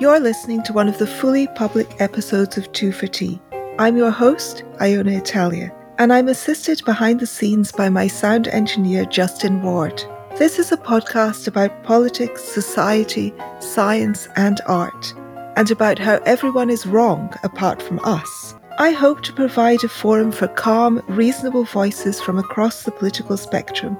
You're listening to one of the fully public episodes of Two for Tea. I'm your host, Iona Italia, and I'm assisted behind the scenes by my sound engineer, Justin Ward. This is a podcast about politics, society, science, and art, and about how everyone is wrong apart from us. I hope to provide a forum for calm, reasonable voices from across the political spectrum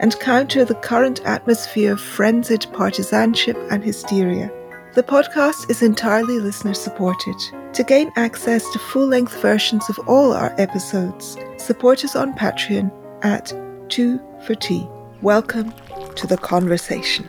and counter the current atmosphere of frenzied partisanship and hysteria. The podcast is entirely listener supported. To gain access to full length versions of all our episodes, support us on Patreon at 2 for Tea. Welcome to the conversation.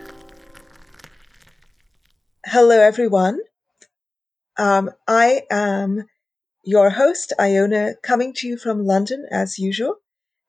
Hello, everyone. Um, I am your host, Iona, coming to you from London as usual.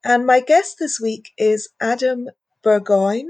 And my guest this week is Adam Burgoyne,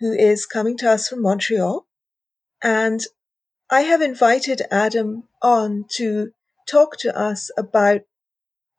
who is coming to us from Montreal. And I have invited Adam on to talk to us about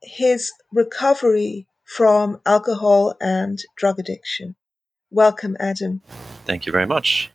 his recovery from alcohol and drug addiction. Welcome, Adam. Thank you very much.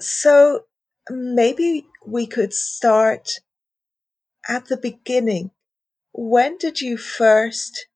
So maybe we could start at the beginning. When did you first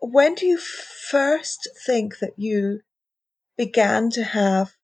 when do you first think that you began to have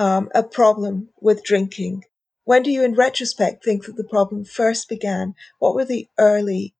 um, a problem with drinking? When do you, in retrospect, think that the problem first began? What were the early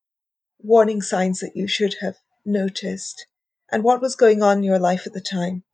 warning signs that you should have noticed? And what was going on in your life at the time?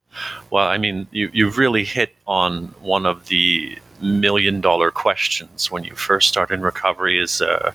Well, I mean, you, you've really hit on one of the million dollar questions when you first start in recovery is uh,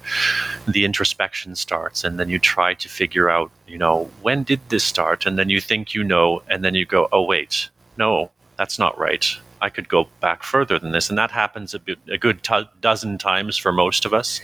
the introspection starts and then you try to figure out you know when did this start and then you think you know and then you go oh wait no that's not right i could go back further than this and that happens a, bit, a good t- dozen times for most of us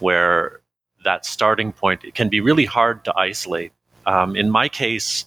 where that starting point it can be really hard to isolate um, in my case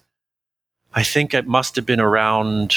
I think it must have been around,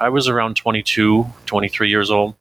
I was around 22, 23 years old.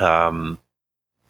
Um,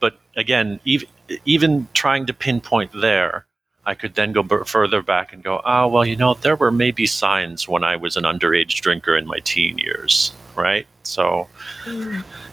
but again, even, even trying to pinpoint there, I could then go b- further back and go, oh, well, you know, there were maybe signs when I was an underage drinker in my teen years, right? So uh,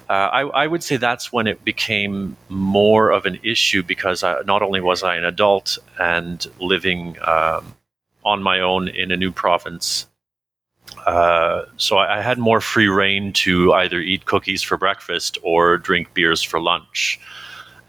I, I, would say that's when it became more of an issue because I, not only was I an adult and living um, on my own in a new province. Uh, so I, I, had more free rein to either eat cookies for breakfast or drink beers for lunch.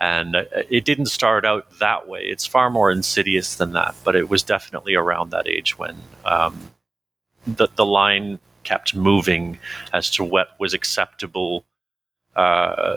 And uh, it didn't start out that way. It's far more insidious than that, but it was definitely around that age when um, the, the line kept moving as to what was acceptable uh,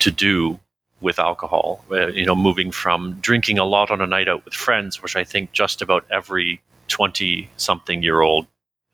to do with alcohol. Uh, you know, moving from drinking a lot on a night out with friends, which I think just about every 20 something year old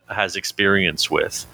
has experience with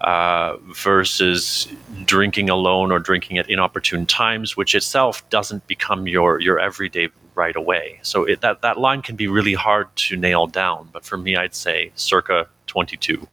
uh, versus drinking alone or drinking at inopportune times, which itself doesn't become your your everyday right away. So it, that that line can be really hard to nail down. But for me, I'd say circa 22.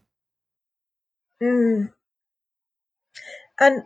Mm. And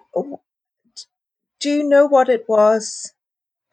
do you know what it was?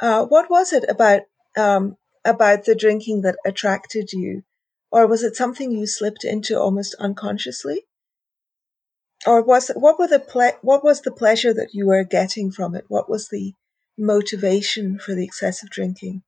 Uh, what was it about um, about the drinking that attracted you? Or was it something you slipped into almost unconsciously? Or was it, what were the ple- what was the pleasure that you were getting from it? What was the motivation for the excessive drinking?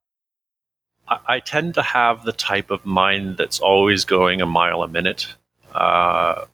I, I tend to have the type of mind that's always going a mile a minute. Uh,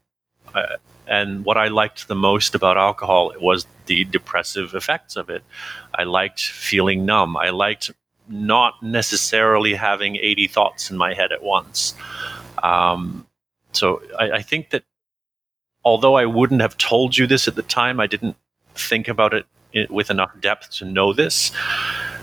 I, and what I liked the most about alcohol was the depressive effects of it. I liked feeling numb. I liked not necessarily having 80 thoughts in my head at once. Um, so I, I, think that although I wouldn't have told you this at the time, I didn't think about it with enough depth to know this,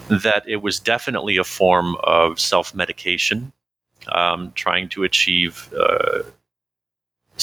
that it was definitely a form of self medication, um, trying to achieve. Uh,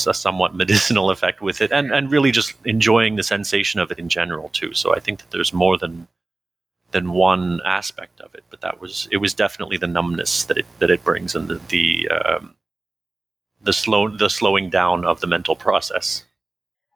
a somewhat medicinal effect with it and, and really just enjoying the sensation of it in general too so i think that there's more than than one aspect of it, but that was it was definitely the numbness that it that it brings and the the um, the slow the slowing down of the mental process.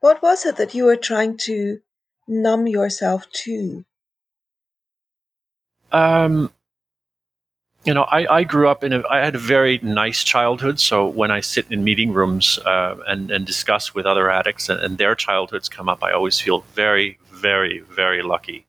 What was it that you were trying to numb yourself to? Um, you know, I, I grew up in a, I had a very nice childhood. So when I sit in meeting rooms uh, and, and discuss with other addicts and, and their childhoods come up, I always feel very, very, very lucky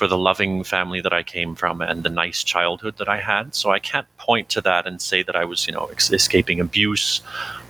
for the loving family that I came from and the nice childhood that I had. So I can't point to that and say that I was, you know, ex- escaping abuse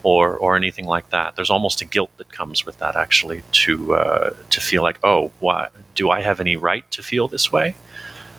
or or anything like that. There's almost a guilt that comes with that, actually, to uh, to feel like, oh, why do I have any right to feel this way?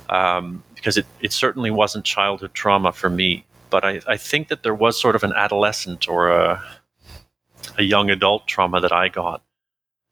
Um, because it, it certainly wasn't childhood trauma for me. But I, I think that there was sort of an adolescent or a, a young adult trauma that I got.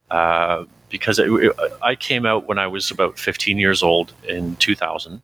Uh, because it, it, I came out when I was about 15 years old in 2000.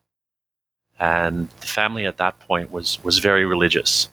And the family at that point was, was very religious.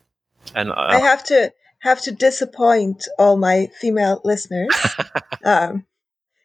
And uh, I have to have to disappoint all my female listeners um,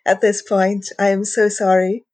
at this point. I am so sorry.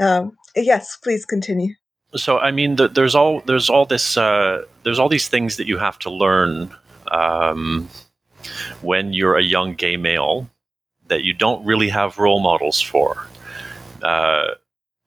Um, yes, please continue so I mean, the, there's all there's all this uh, there's all these things that you have to learn um, when you're a young gay male that you don't really have role models for, uh,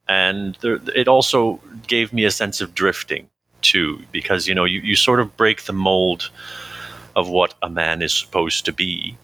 and there, it also gave me a sense of drifting too, because you know you, you sort of break the mold of what a man is supposed to be,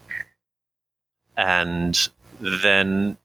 and then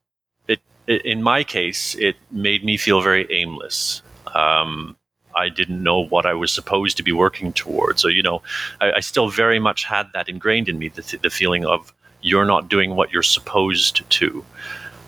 it, it in my case it made me feel very aimless. Um, I didn't know what I was supposed to be working towards. So, you know, I, I still very much had that ingrained in me the, the, feeling of you're not doing what you're supposed to.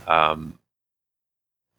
Um,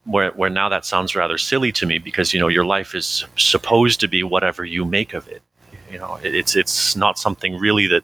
where, where now that sounds rather silly to me because, you know, your life is supposed to be whatever you make of it. You know, it's, it's not something really that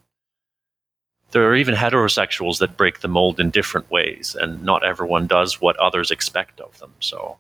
there are even heterosexuals that break the mold in different ways, and not everyone does what others expect of them. So,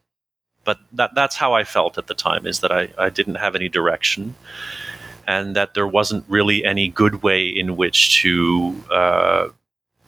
but that that's how I felt at the time is that I, I didn't have any direction and that there wasn't really any good way in which to uh,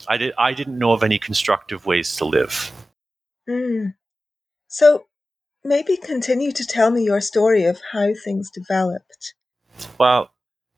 I did I didn't know of any constructive ways to live. Mm. So maybe continue to tell me your story of how things developed. Well,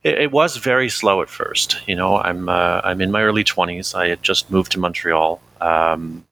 it, it was very slow at first. You know, I'm uh, I'm in my early twenties. I had just moved to Montreal. Um,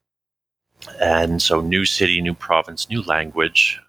and so new city, new province, new language,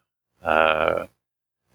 uh,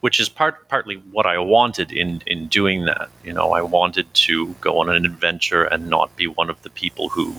which is part partly what I wanted in in doing that. You know, I wanted to go on an adventure and not be one of the people who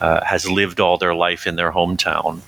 uh, has lived all their life in their hometown.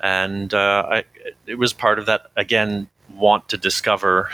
And uh, I, it was part of that again want to discover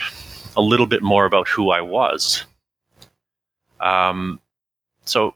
a little bit more about who I was. Um, so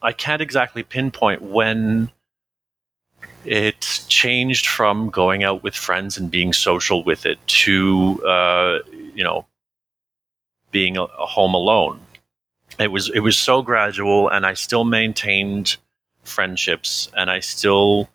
I can't exactly pinpoint when it changed from going out with friends and being social with it to uh, you know being a, a home alone. It was it was so gradual, and I still maintained friendships, and I still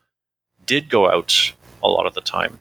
did go out a lot of the time.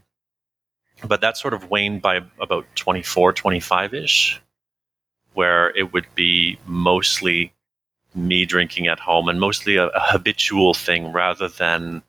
But that sort of waned by about 24, 25 ish, where it would be mostly me drinking at home and mostly a, a habitual thing rather than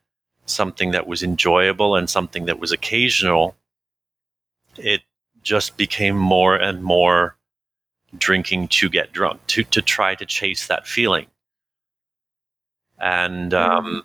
something that was enjoyable and something that was occasional, it just became more and more drinking to get drunk, to, to try to chase that feeling. And um, mm-hmm.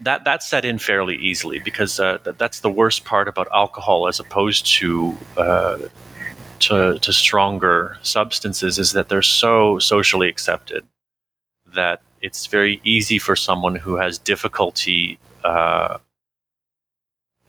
that, that set in fairly easily because uh, that, that's the worst part about alcohol as opposed to, uh, to, to stronger substances is that they're so socially accepted that it's very easy for someone who has difficulty uh,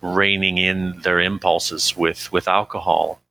reining in their impulses with with alcohol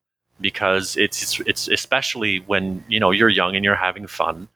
because it's, it's it's especially when you know you're young and you're having fun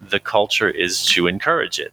the culture is to encourage it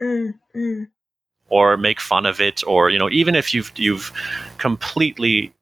mm, mm. or make fun of it or you know even if you've you've completely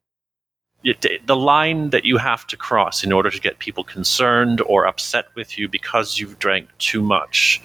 the line that you have to cross in order to get people concerned or upset with you because you've drank too much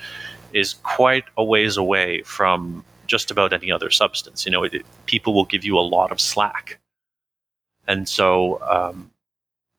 is quite a ways away from just about any other substance. You know, it, people will give you a lot of slack, and so um,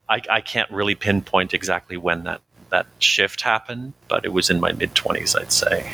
I, I can't really pinpoint exactly when that that shift happened, but it was in my mid twenties, I'd say.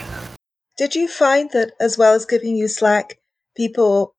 Did you find that, as well as giving you slack, people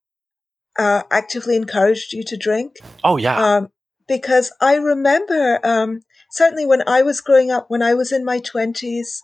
uh, actively encouraged you to drink. Oh yeah. Um, because I remember um, certainly when I was growing up, when I was in my twenties,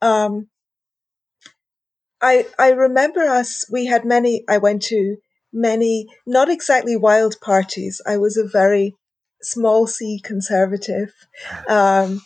um, I I remember us. We had many. I went to many, not exactly wild parties. I was a very small c conservative. Um,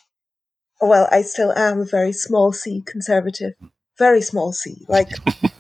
well, I still am a very small c conservative, very small c, like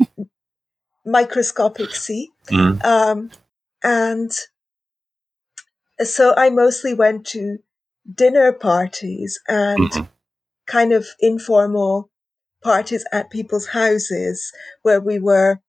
microscopic c. Mm. Um, and so I mostly went to dinner parties and Mhm. kind of informal parties at people's houses where we were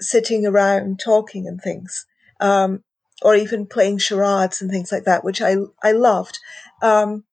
sitting around talking and things, um, or even playing charades and things like that, which I I loved. Um,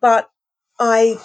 but I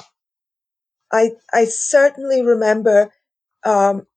I I certainly remember um,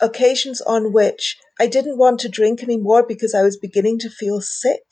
occasions on which I didn't want to drink anymore because I was beginning to feel sick,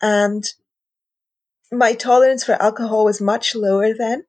and my tolerance for alcohol was much lower then.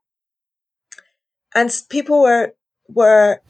And people were were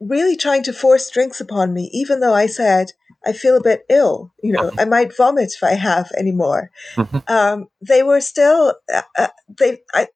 really trying to force drinks upon me, even though I said I feel a bit ill. You know, I might vomit if I have any more. Mhm. Um, they were still uh, uh, they I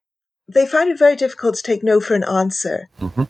they found it very difficult to take no for an answer. Mhm.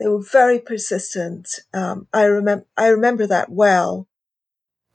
They were very persistent. Um, I remember I remember that well.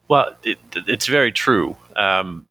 Well, it, it's very true. Um,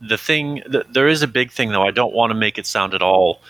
the thing, th- there is a big thing, though. I don't want to make it sound at all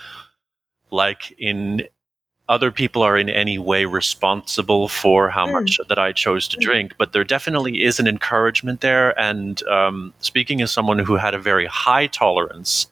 like in other people are in any way responsible for how Mm. much that I chose to Mm. drink, but there definitely is an encouragement there. And um, speaking as someone who had a very high tolerance,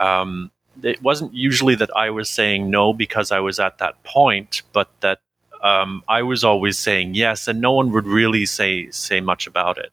um, it wasn't usually that I was saying no because I was at that point, but that um, I was always saying yes, and no one would really say say much about it.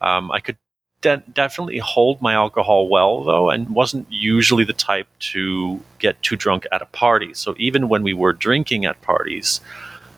Um, I could de- definitely hold my alcohol well, though, and wasn't usually the type to get too drunk at a party. So even when we were drinking at parties,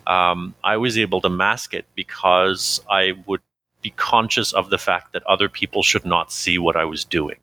um, I was able to mask it because I would be conscious of the fact that other people should not see what I was doing.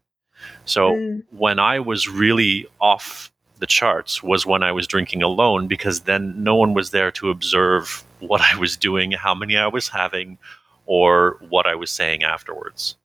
So Mm. when I was really off the charts was when I was drinking alone because then no one was there to observe what I was doing, how many I was having, or what I was saying afterwards.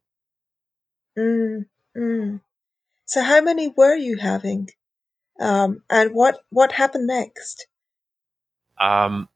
Mm, mm. So how many were you having? Um, and what what happened next? Um,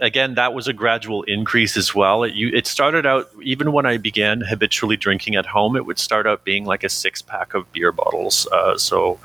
again, that was a gradual increase as well. It, you, it started out even when I began habitually drinking at home. It would start out being like a six pack of beer bottles. Uh, so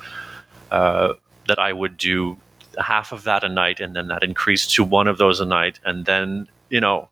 uh, that I would do half of that a night, and then that increased to one of those a night, and then you know.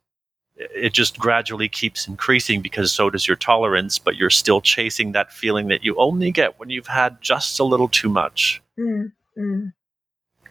it- It just gradually keeps increasing because so does your tolerance, but you're still chasing that feeling that you only get when you've had just a little too much. Mm, mm,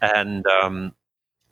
and um,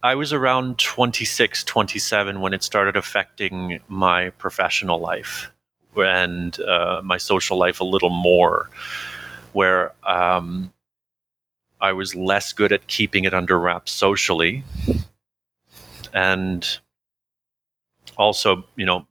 I was around 26, 27 when it started affecting my professional life and uh, my social life a little more, where um, I was less good at keeping it under wraps socially. And also, you know,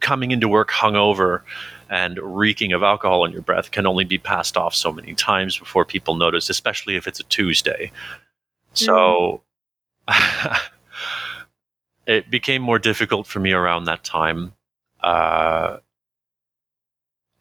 coming into work hungover and reeking of alcohol in your breath can only be passed off so many times before people notice, especially if it's a Tuesday. So it became more difficult for me around that time. Uh,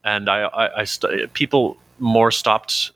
and I, I, I st- people more stopped.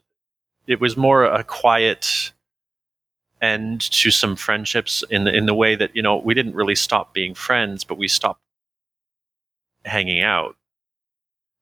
It was more a quiet end to some friendships in the, in the way that you know we didn't really stop being friends, but we stopped hanging out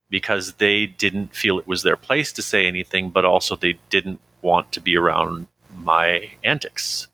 because they didn't feel it was their place to say anything, but also they didn't want to be around my antics.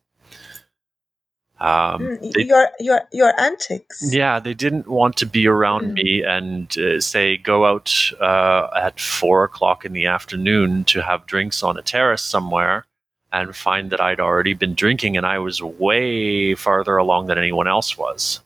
Um, mm. they- Your your your antics. yeah, they didn't want to be around Mm. me and uh, say go out uh, at four o'clock in the afternoon to have drinks on a terrace somewhere and find that I'd already been drinking and I was way farther along than anyone else was.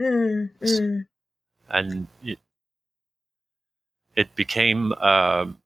Mm, mm, And it, it became. um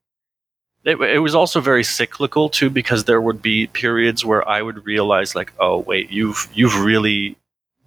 it, it was also very cyclical too because there would be periods where I would realize like oh wait you've you've really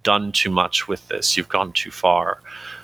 done too much with this. You've gone too far.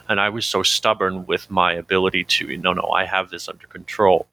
And I was so stubborn with my ability to no no I have this under control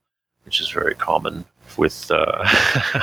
which is very common with uh,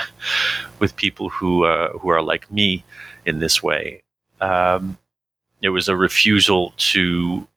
with people who uh, who are like me in this way. Um, it was a refusal to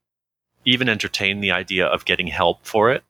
even entertain the idea of getting help for it.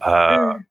Uh, mm,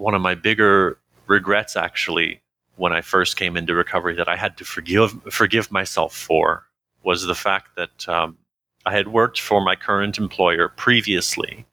one of my bigger regrets actually when I first came into recovery that I had to forgive forgive myself for was the fact that um, I had worked for my current employer previously.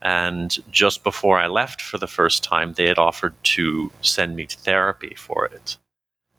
And just before I left for the first time, they had offered to send me to therapy for it.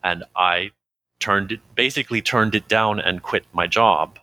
And I turned it, basically turned it down and quit my job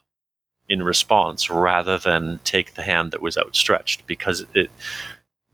in response rather than take the hand that was outstretched because it,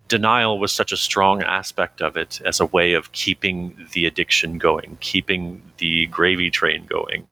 denial was such a strong aspect of it as a way of keeping the addiction going, keeping the gravy train going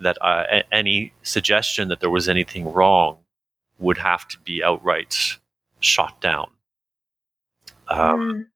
that uh, a- any suggestion that there was anything wrong would have to be outright shot down. Um, mm.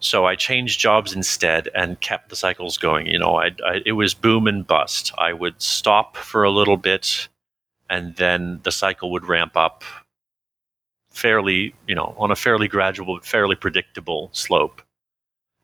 So I changed jobs instead and kept the cycles going. You know, I, I, it was boom and bust. I would stop for a little bit, and then the cycle would ramp up fairly, you know, on a fairly gradual, fairly predictable slope.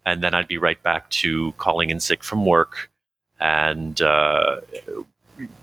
And then I'd be right back to calling in sick from work and uh,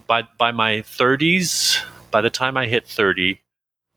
by by my 30s, by the time I hit 30,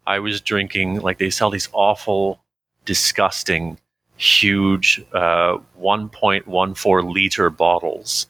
I was drinking like they sell these awful, disgusting, huge uh, 1.14 liter bottles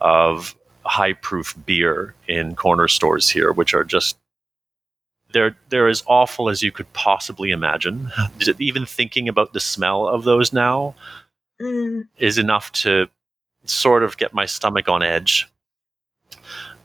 of high proof beer in corner stores here, which are just they're they're as awful as you could possibly imagine. Even thinking about the smell of those now mm. is enough to sort of get my stomach on edge.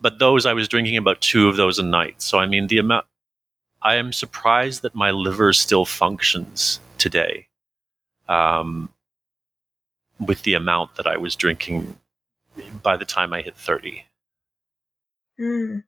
But those, I was drinking about two of those a night. So, I mean, the amount, I am surprised that my liver still functions today um, with the amount that I was drinking by the time I hit 30. Mm.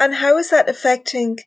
And how is that affecting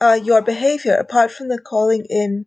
uh, your behavior apart from the calling in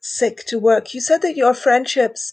sick to work? You said that your friendships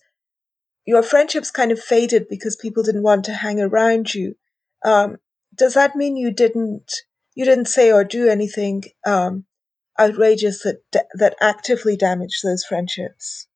your friendships kind of faded because people didn't want to hang around you. Um, does that mean you didn't you didn't say or do anything um, outrageous that that actively damaged those friendships?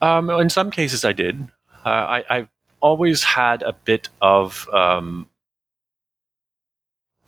Um, in some cases, I did. Uh, I, I've always had a bit of um,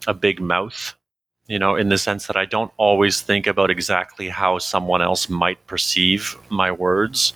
a big mouth, you know, in the sense that I don't always think about exactly how someone else might perceive my words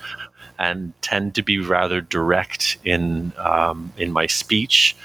and tend to be rather direct in um, in my speech.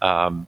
Um,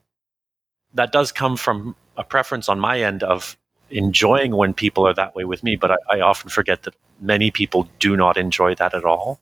that does come from a preference on my end of enjoying when people are that way with me, but I, I often forget that many people do not enjoy that at all.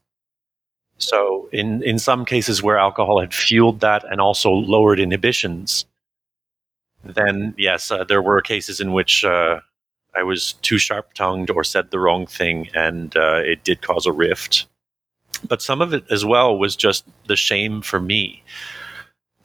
So, in in some cases where alcohol had fueled that and also lowered inhibitions, then yes, uh, there were cases in which uh, I was too sharp tongued or said the wrong thing, and uh, it did cause a rift but some of it as well was just the shame for me.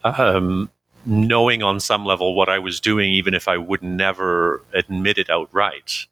Um, knowing on some level what I was doing, even if I would never admit it outright.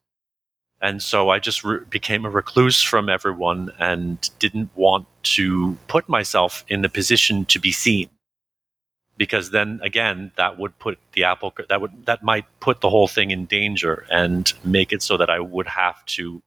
And so I just re- became a recluse from everyone and didn't want to put myself in the position to be seen. Because then again, that would put the apple, that would, that might put the whole thing in danger and make it so that I would have to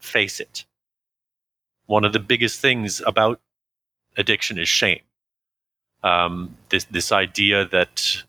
face it one of the biggest things about addiction is shame. Um, this this idea that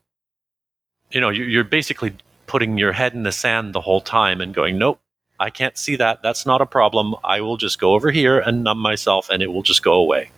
you know you're basically putting your head in the sand the whole time and going, nope, I can't see that. That's not a problem. I will just go over here and numb myself, and it will just go away.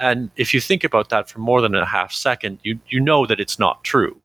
And if you think about that for more than a half second, you you know that it's not true.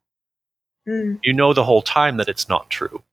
Mm. You know the whole time that it's not true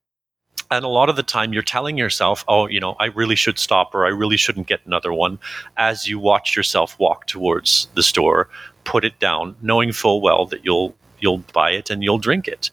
and a lot of the time you're telling yourself oh you know i really should stop or i really shouldn't get another one as you watch yourself walk towards the store put it down knowing full well that you'll you'll buy it and you'll drink it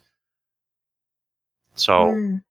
so mm.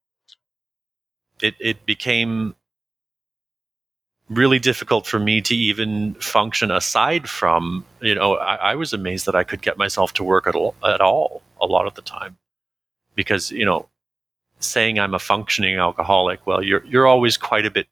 it it became really difficult for me to even function aside from you know I, I was amazed that i could get myself to work at all, at all a lot of the time because you know saying I'm a functioning alcoholic, well, you're you're always quite a bit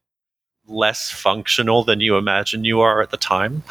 less functional than you imagine you are at the time.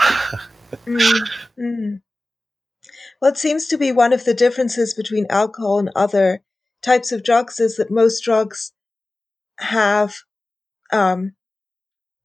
mm, mm. Well, it seems to be one of the differences between alcohol and other types of drugs is that most drugs have um,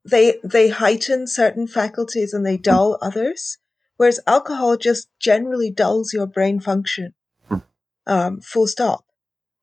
they they heighten certain faculties and they dull others, whereas alcohol just generally dulls your brain function. Hmm. Um, full stop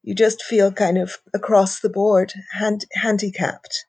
you just feel kind of across the board hand, handicapped.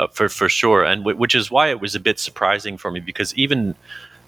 Uh, for for sure, and w- which is why it was a bit surprising for me because even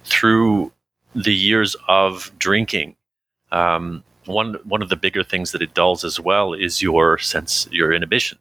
through the years of drinking, um, one one of the bigger things that it dulls as well is your sense your inhibition.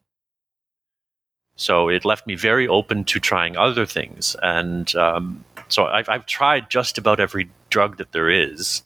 So it left me very open to trying other things, and um, so I've, I've tried just about every drug that there is.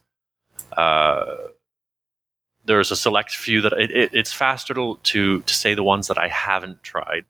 Uh, there's a select few that it, it, it's faster to, to to say the ones that I haven't tried,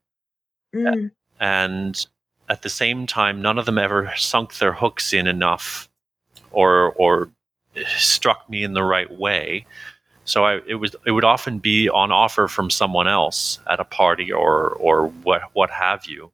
Mm. and at the same time, none of them ever sunk their hooks in enough, or or struck me in the right way. So I, it was it would often be on offer from someone else at a party or or what what have you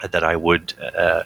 that I would uh,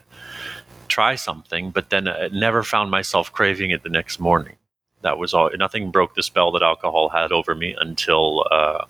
try something, but then I never found myself craving it the next morning. That was all. Nothing broke the spell that alcohol had over me until uh,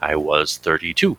I was 32,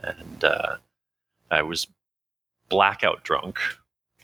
and uh, I was blackout drunk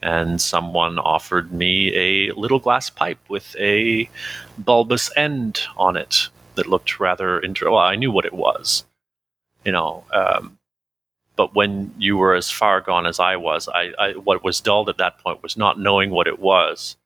and someone offered me a little glass pipe with a bulbous end on it that looked rather interesting. Well, I knew what it was, you know. Um, but when you were as far gone as I was, I, I, what was dulled at that point was not knowing what it was.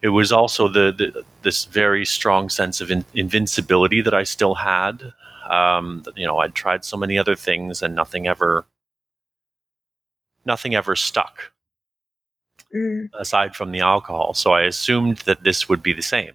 It was also the, the this very strong sense of in, invincibility that I still had. Um, you know, I'd tried so many other things and nothing ever, nothing ever stuck Mm. aside from the alcohol. So I assumed that this would be the same.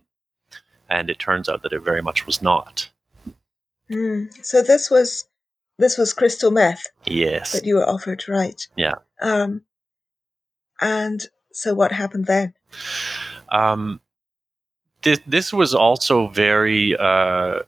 And it turns out that it very much was not. Mm. So this was this was crystal meth Yes. that you were offered, right? Yeah. Um, and so what happened then? Um, this, this was also very, uh,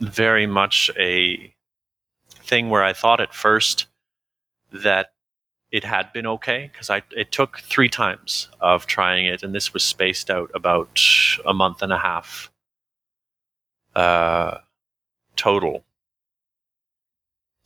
very much a thing where I thought at first that it had been okay because I it took three times of trying it, and this was spaced out about a month and a half uh, total,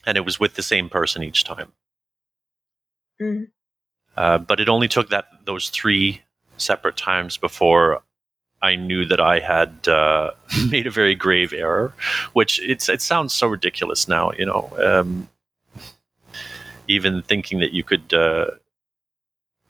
and it was with the same person each time. Mm. Uh, but it only took that those three separate times before I knew that I had uh, made a very grave error. Which it's it sounds so ridiculous now, you know. Um, even thinking that you could uh,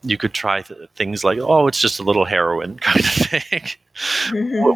you could try th- things like oh it's just a little heroin kind of thing.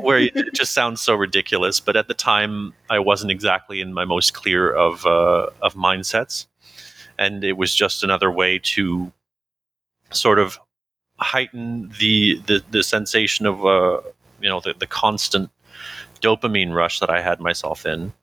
Where it just sounds so ridiculous but at the time i wasn't exactly in my most clear of uh, of mindsets. And it was just another way to sort of heighten the the, the sensation of uh, you know the, the constant dopamine rush that i had myself in.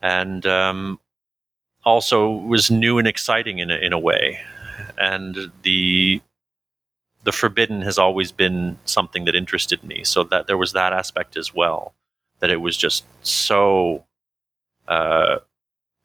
And um, also was new and exciting in a, in a way. And the the forbidden has always been something that interested me. So that there was that aspect as well that it was just so uh,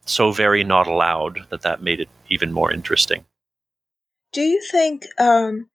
so very not allowed that that made it even more interesting. Do you think, um,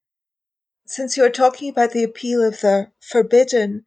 since you're talking about the appeal of the forbidden,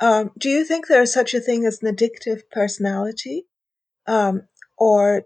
um, do you think there is such a thing as an addictive personality? Um, or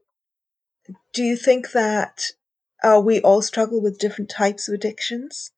do you think that uh, we all struggle with different types of addictions?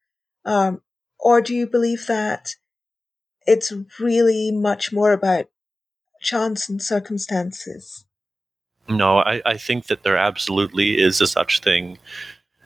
Um, or do you believe that it's really much more about chance and circumstances? no I, I think that there absolutely is a such thing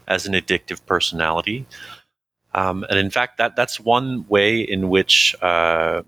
as an addictive personality um, and in fact that that's one way in which uh,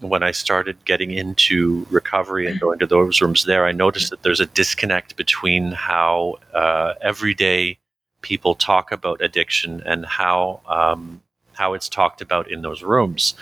when I started getting into recovery and going to those rooms there, I noticed that there's a disconnect between how uh, everyday people talk about addiction and how um, how it's talked about in those rooms.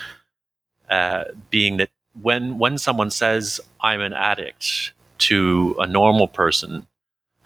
Uh, being that when when someone says I'm an addict to a normal person,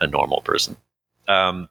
a normal person, um,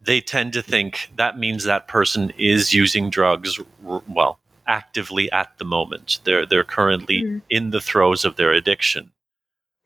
they tend to think that means that person is using drugs. r- Well, actively at the moment. They're they're currently Mm. in the throes of their addiction,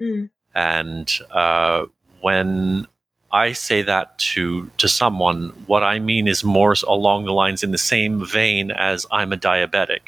Mm. and uh, when I say that to to someone, what I mean is more along the lines in the same vein as I'm a diabetic,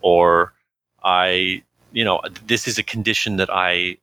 or I, you know, this is a condition that I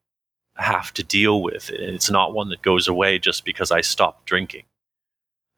have to deal with. It's not one that goes away just because I stop drinking.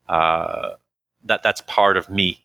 Uh, that that's part of me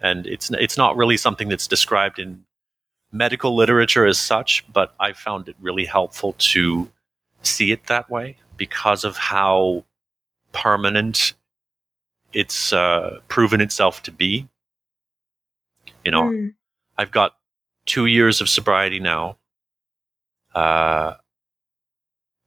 and it's it's not really something that's described in medical literature as such but i found it really helpful to see it that way because of how permanent it's uh, proven itself to be. You know, Mm. I've got two years of sobriety now. Uh,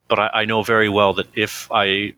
but I, I know very well that if I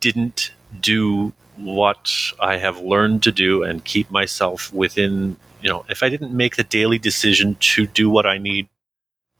didn't do what I have learned to do and keep myself within, you know, if I didn't make the daily decision to do what I need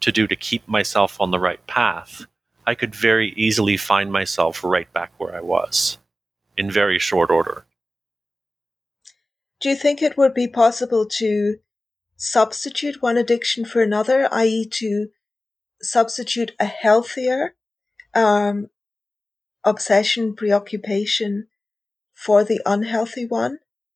to do to keep myself on the right path, I could very easily find myself right back where I was in very short order. Do you think it would be possible to substitute one addiction for another, i.e., to substitute a healthier um, obsession, preoccupation for the unhealthy one?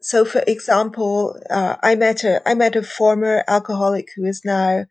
So, for example, uh, I met a I met a former alcoholic who is now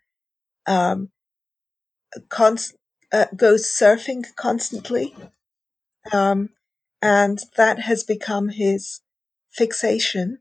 um, const- uh, goes surfing constantly, um, and that has become his fixation.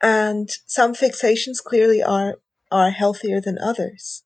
And some fixations clearly are are healthier than others,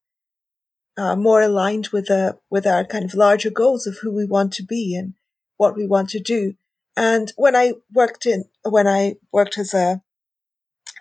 uh, more aligned with the with our kind of larger goals of who we want to be and what we want to do. And when I worked in when I worked as a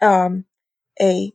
um, a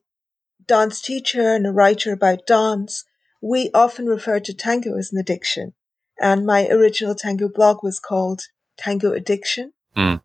dance teacher and a writer about dance, we often referred to tango as an addiction. And my original tango blog was called Tango Addiction. Mm.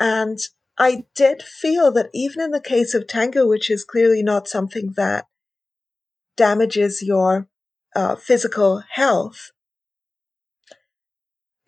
And I did feel that even in the case of tango, which is clearly not something that damages your uh, physical health,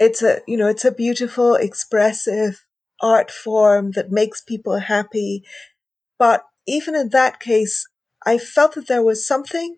it's a you know it's a beautiful, expressive art form that makes people happy. But even in that case, I felt that there was something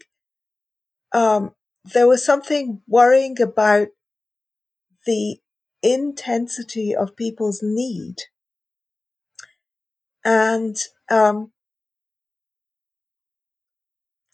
um, there was something worrying about the intensity of people's need. And um,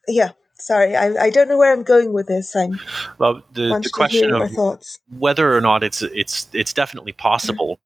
yeah, sorry, I, I don't know where I'm going with this. I'm Well, the, the question of whether or not it's it's it's definitely possible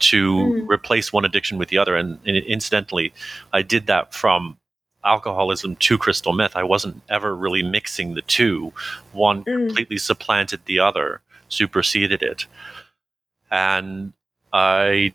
to Mm. replace one addiction with the other and, and incidentally i did that from alcoholism to crystal meth i wasn't ever really mixing the two one Mm. completely supplanted the other superseded it and i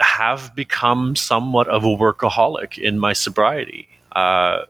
have become somewhat of a workaholic in my sobriety uh,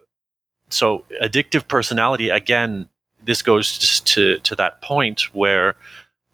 so addictive personality again this goes just to to that point where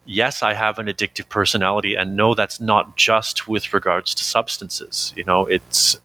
yes i have an addictive personality and no that's not just with regards to substances. You know it's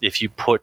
if you put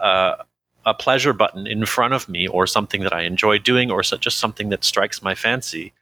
uh, a pleasure button in front of me or something that i enjoy doing or so, just something that strikes my fancy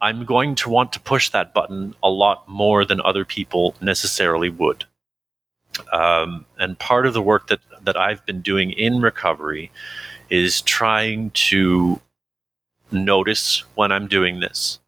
i'm going to want to push that button a lot more than other people necessarily would. Um, and part of the work that that I've been doing in recovery is trying to notice when I'm doing this.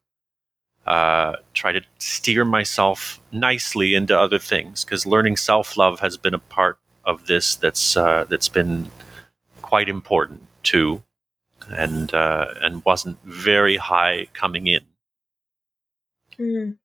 Uh, try to steer myself nicely into other things because learning self love has been a part of this that's uh, that's been quite important too, and uh, and wasn't very high coming in Mm.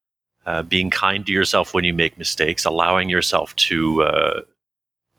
uh, being kind to yourself when you make mistakes, allowing yourself to uh,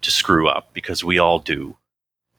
to screw up because we all do,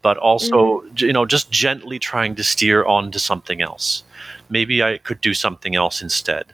but also j- you know just gently trying to steer on to something else. Maybe I could do something else instead.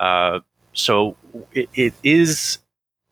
Uh, so it, it is,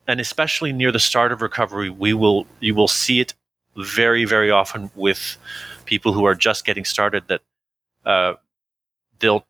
and especially near the start of recovery, we will you will see it very very often with people who are just getting started that uh, they'll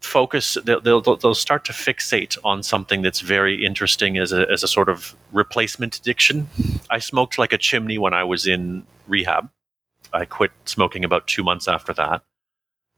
focus they'll, they'll they'll start to fixate on something that's very interesting as a as a sort of replacement addiction. I smoked like a chimney when I was in rehab. I quit smoking about two months after that.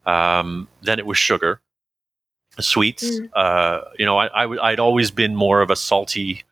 Um, then it was sugar, sweets. Mm. Uh, you know, I, I w- I'd always been more of a salty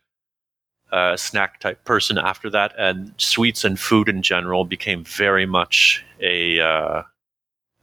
uh, snack type person after that, and sweets and food in general became very much a. Uh,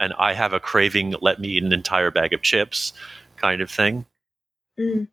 and I have a craving, let me eat an entire bag of chips kind of thing. Mm.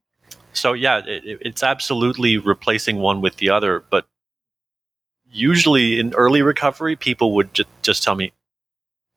So, yeah, it, it- it's absolutely replacing one with the other. But usually in early recovery, people would ju- just tell me,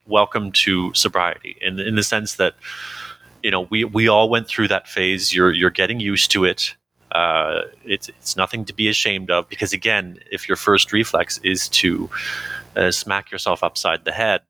welcome to sobriety, in, in the sense that, you know, we, we all went through that phase. You're, you're getting used to it. Uh, it's, it's nothing to be ashamed of because, again, if your first reflex is to uh, smack yourself upside the head,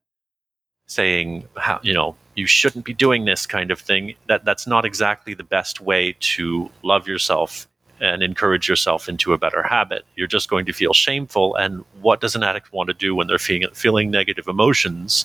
saying how you know you shouldn't be doing this kind of thing that that's not exactly the best way to love yourself and encourage yourself into a better habit you're just going to feel shameful and what does an addict want to do when they're feeling feeling negative emotions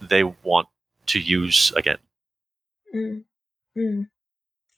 they want to use again Mm. Mm.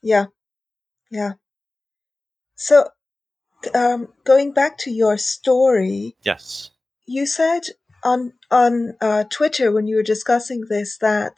Yeah. Yeah. So, um, going back to your story, yes you said on on uh, Twitter when you were discussing this that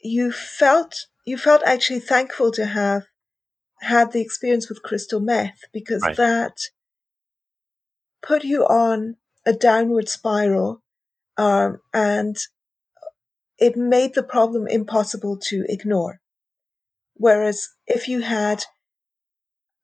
you felt you felt actually thankful to have had the experience with crystal meth because Right. that put you on a downward spiral um, and it made the problem impossible to ignore. Whereas if you had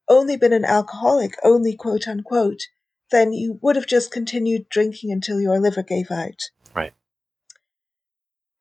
only been an alcoholic, only quote unquote, then you would have just continued drinking until your liver gave out. Right.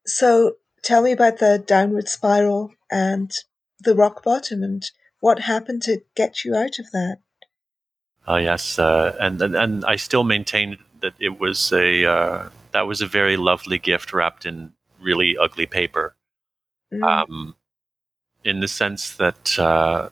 So tell me about the downward spiral and the rock bottom and what happened to get you out of that. Oh yes, uh, and, and and I still maintain that it was a uh, that was a very lovely gift wrapped in really ugly paper. Mm, Um, in the sense that, uh,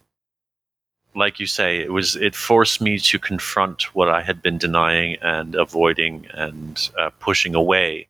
like you say, it was it forced me to confront what I had been denying and avoiding and uh, pushing away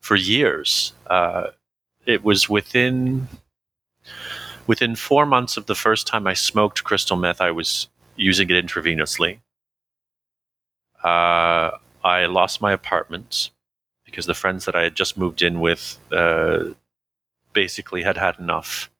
for years. Uh, it was within within four months of the first time I smoked crystal meth, I was using it intravenously. Uh, I lost my apartment because the friends that I had just moved in with uh, basically had had enough.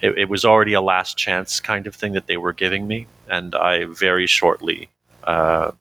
It, it was already a last chance kind of thing that they were giving me, and I very shortly uh,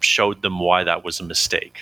showed them why that was a mistake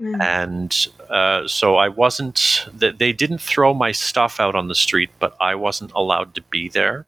mm, and uh, so I wasn't. th- They didn't throw my stuff out on the street, but I wasn't allowed to be there.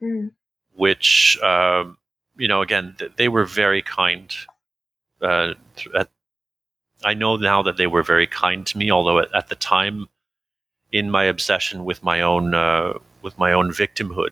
mm, Which, um, you know, again, th- they were very kind. Uh, at, I know now that they were very kind to me, although at, at the time, in my obsession with my own uh, with my own victimhood,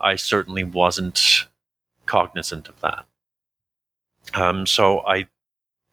I certainly wasn't cognizant of that. Um, so I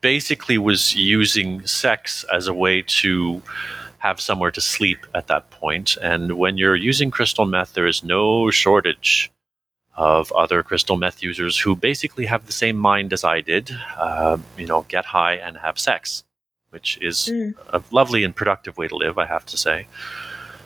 basically was using sex as a way to have somewhere to sleep at that point. And when you're using crystal meth, there is no shortage of other crystal meth users who basically have the same mind as I did. Uh, you know, get high and have sex, which is mm, a lovely and productive way to live, I have to say.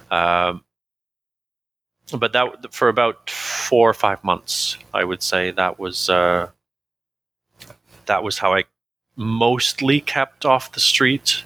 Um, but that for about four or five months, I would say that was uh, that was how I mostly kept off the street.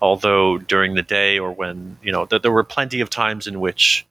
Although during the day or when you know, th- there were plenty of times in which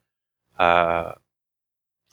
uh,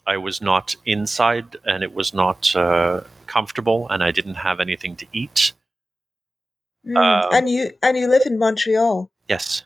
I was not inside and it was not uh, comfortable, and I didn't have anything to eat. Mm. Um, and you and you live in Montreal. Yes.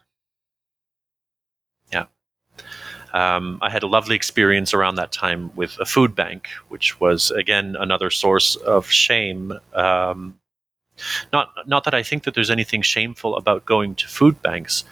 Yeah. Um, I had a lovely experience around that time with a food bank, which was again another source of shame. Um, not not that I think that there's anything shameful about going to food banks,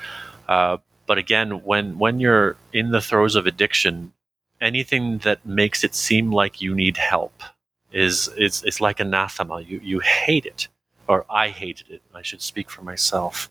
uh, but again, when when you're in the throes of addiction, anything that makes it seem like you need help is is it's like anathema. You you hate it, or I hated it. I should speak for myself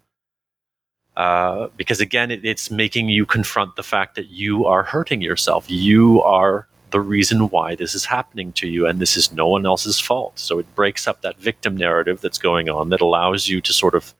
uh, because again, it, it's making you confront the fact that you are hurting yourself. You are the reason why this is happening to you, and this is no one else's fault. So it breaks up that victim narrative that's going on that allows you to sort of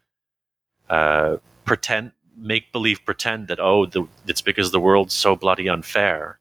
uh, pretend, make believe, pretend that oh, the, it's because the world's so bloody unfair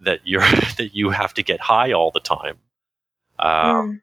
that you're that you have to get high all the time. Uh, Mm,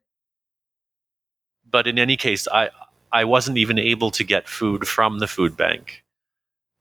but in any case, I I wasn't even able to get food from the food bank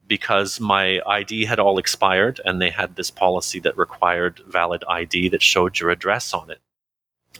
because my ID had all expired, and they had this policy that required valid ID that showed your address on it.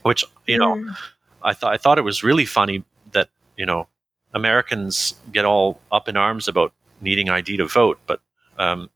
Which you know, mm, I thought I thought it was really funny that you know Americans get all up in arms about needing ID to vote, but um,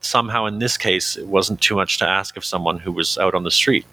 somehow in this case, it wasn't too much to ask of someone who was out on the street.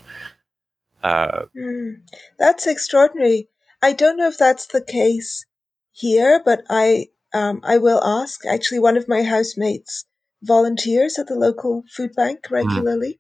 Uh, mm. That's extraordinary. I don't know if that's the case here, but I um, I will ask. Actually, one of my housemates volunteers at the local food bank regularly,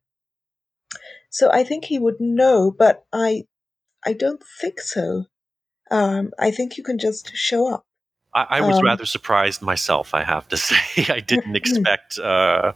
so I think he would know. But I I don't think so. Um, I think you can just show up. I, I was Um, rather surprised myself. I have to say, I didn't expect. Uh,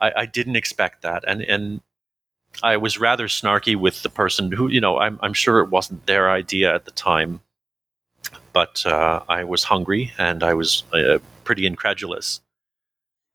I, I didn't expect that, and and I was rather snarky with the person who, you know, I'm I'm sure it wasn't their idea at the time, but uh, I was hungry and I was uh, pretty incredulous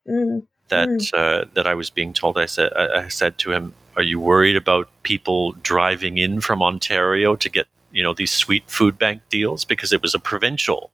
mm, that Mm. uh, that I was being told. I said I, I said to him, "Are you worried about people driving in from Ontario to get you know these sweet food bank deals because it was a provincial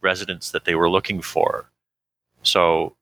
residence that they were looking for, so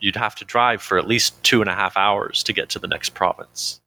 you'd have to drive for at least two and a half hours to get to the next province."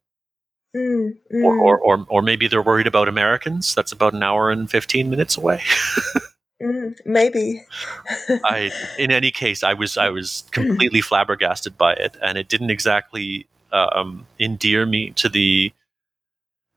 mm, mm. Or, or, or, or maybe they're worried about Americans. That's about an hour and 15 minutes away. Mm, maybe. I, in any case, I was I was completely flabbergasted by it, and it didn't exactly um, endear me to the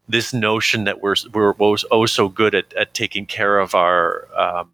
this notion that we're we're oh oh so good at, at taking care of our um,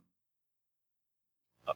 uh,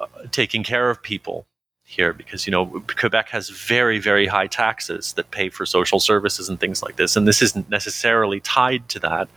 uh, taking care of people here because you know Quebec has very very high taxes that pay for social services and things like this, and this isn't necessarily tied to that,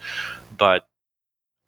but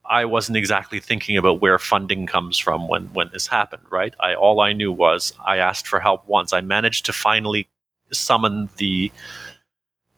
I wasn't exactly thinking about where funding comes from when when this happened. Right? I all I knew was I asked for help once. I managed to finally summon the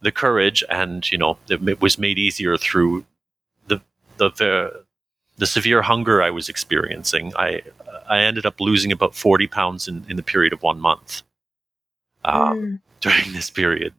the courage, and you know it, it was made easier through the the the, the severe hunger I was experiencing. I I ended up losing about forty pounds in, in the period of one month. Um, Mm, during this period.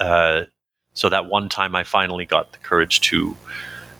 Uh, so that one time I finally got the courage to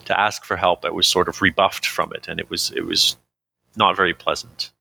to ask for help, I was sort of rebuffed from it, and it was it was not very pleasant.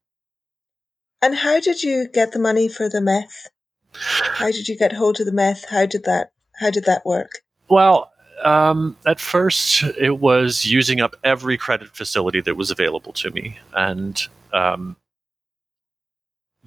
And how did you get the money for the meth? How did you get hold of the meth? How did that how did that work? Well, um, at first it was using up every credit facility that was available to me, and um,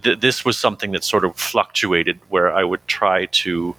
th- this was something that sort of fluctuated, where I would try to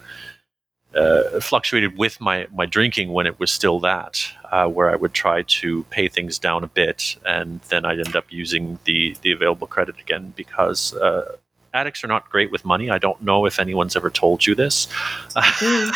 uh, fluctuated with my my drinking when it was still that, uh, where I would try to pay things down a bit, and then I'd end up using the the available credit again because. Uh, Addicts are not great with money. I don't know if anyone's ever told you this. Mm.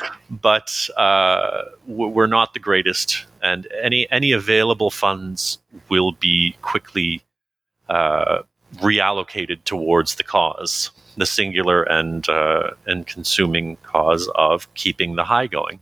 but uh, we're not the greatest, and any any available funds will be quickly uh, reallocated towards the cause, the singular and uh, and consuming cause of keeping the high going.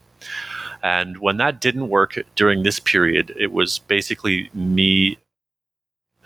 And when that didn't work during this period, it was basically me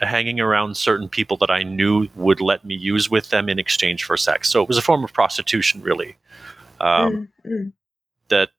hanging around certain people that I knew would let me use with them in exchange for sex. So it was a form of prostitution, really. Um, Mm, mm, that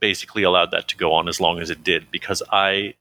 basically allowed that to go on as long as it did because I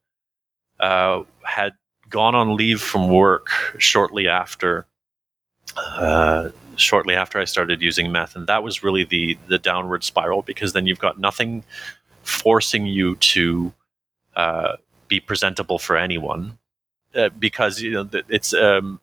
uh, had gone on leave from work shortly after uh, shortly after I started using meth, and that was really the the downward spiral because then you've got nothing forcing you to uh, be presentable for anyone uh, because you know it's um,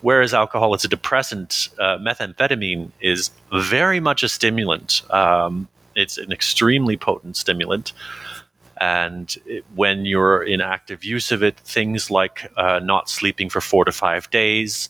whereas alcohol is a depressant, uh, methamphetamine is very much a stimulant. Um, it's an extremely potent stimulant. And it, when you're in active use of it, things like uh, not sleeping for four to five days,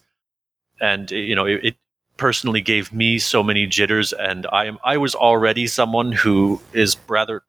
and you know, it, it personally gave me so many jitters. And I am I was already someone who is rather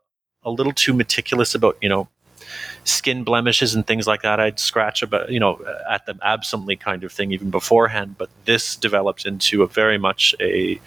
a little too meticulous about you know skin blemishes and things like that. I'd scratch about, you know, at them absently kind of thing even beforehand. But this developed into a very much a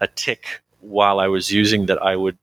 a tic while I was using that I would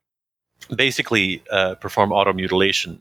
basically uh, perform automutilation,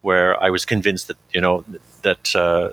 where I was convinced that you know that uh,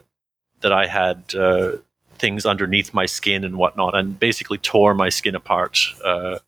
that I had uh, things underneath my skin and whatnot, and basically tore my skin apart. Uh,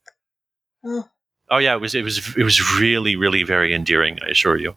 Oh. oh yeah, it was it was it was really really very endearing. I assure you.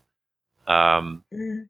Um, mm,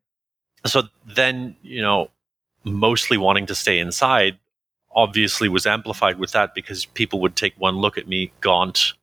so then you know mostly wanting to stay inside obviously was amplified with that because people would take one look at me gaunt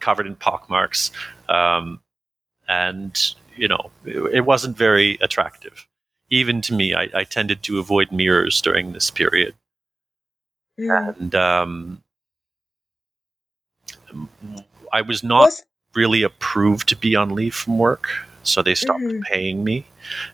covered in pockmarks um, and you know it, it wasn't very attractive. Even to me I, I tended to avoid mirrors during this period. Mm. and um, i was not Was really approved to be on leave from work so they stopped Mhm. paying me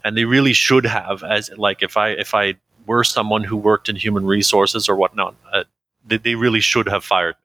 and they really should have as like if i if i were someone who worked in human resources or whatnot uh, they, they really should have fired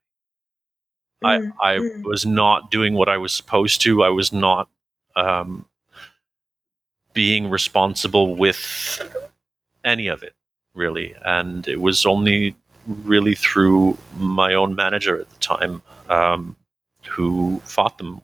me. mm, i i mm. was not doing what i was supposed to i was not um being responsible with any of it, really. And it was only really through my own manager at the time um, who fought them.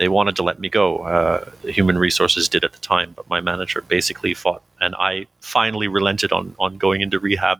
They wanted to let me go. Uh, human resources did at the time, but my manager basically fought, and I finally relented on on going into rehab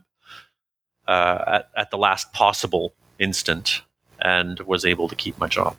uh, at at the last possible instant, and was able to keep my job.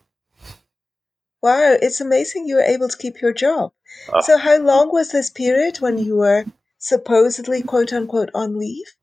Wow, it's amazing you were able to keep your job. Uh, so, how long was this period when you were supposedly quote unquote on leave?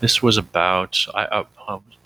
This was about I uh,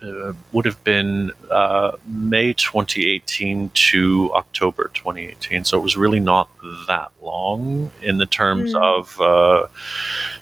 uh, would have been uh, May 2018 to October 2018, so it was really not that long in the terms mm. of uh,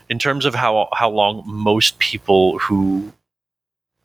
in terms of how how long most people who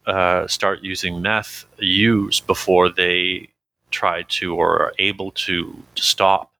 uh, start using meth use before they try to or are able to to stop.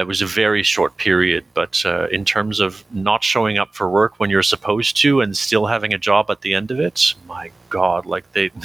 It was a very short period, but uh, in terms of not showing up for work when you're supposed to and still having a job at the end of it, my God, like they.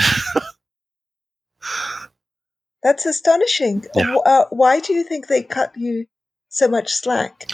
That's astonishing. Yeah. Uh, why do you think they cut you so much slack?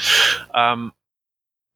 Um,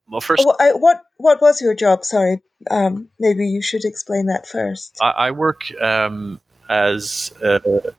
well, first, oh, I, what what was your job? Sorry, um, maybe you should explain that first. I, I work um, as a,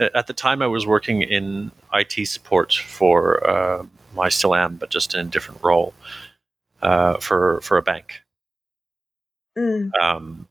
at the time I was working in IT support for uh, I still am, but just in a different role uh, for for a bank. Mm. Um,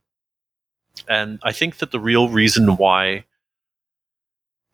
and I think that the real reason why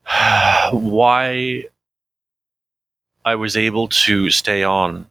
why I was able to stay on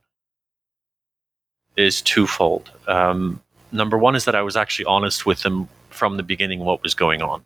is twofold. Um, number one is that I was actually honest with them from the beginning what was going on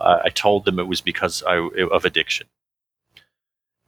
uh, I told them it was because I, of addiction.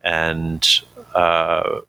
And uh,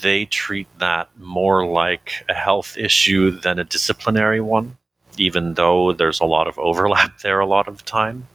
they treat that more like a health issue than a disciplinary one, even though there's a lot of overlap there a lot of time.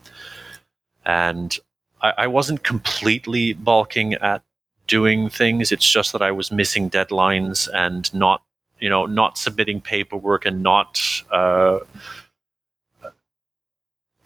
And I, I wasn't completely balking at doing things. It's just that I was missing deadlines and not, you know, not submitting paperwork and not uh,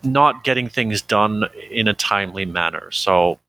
not getting things done in a timely manner. So,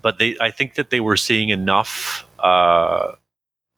but they, I think that they were seeing enough, uh,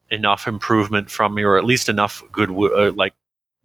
enough improvement from me, or at least enough good, uh, like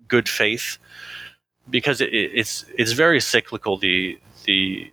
good faith, because it, it's it's very cyclical. The the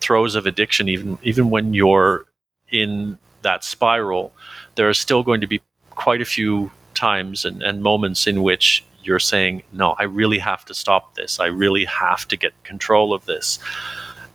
throes of addiction, even even when you're in that spiral, there are still going to be quite a few times and, and moments in which you're saying, no, I really have to stop this. I really have to get control of this.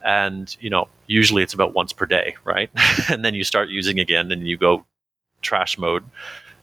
And, you know, usually it's about once per day, right? and then you start using again and you go trash mode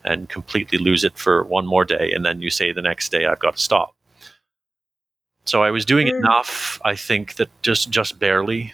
and completely lose it for one more day. And then you say the next day, I've got to stop. So I was doing mm. enough, I think, that just just barely,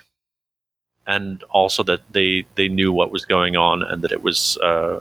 and also that they they knew what was going on and that it was uh,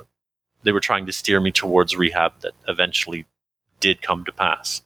they were trying to steer me towards rehab that eventually did come to pass.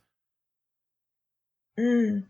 Mm.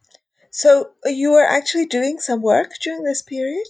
So uh, you were actually doing some work during this period?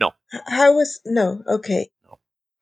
No. How was no? Okay. No.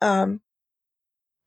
Um.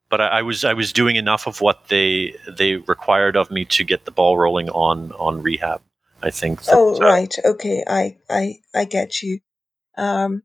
But I, I, was I was doing enough of what they they required of me to get the ball rolling on on rehab. I think. That, oh right. Okay. I I I get you. Um.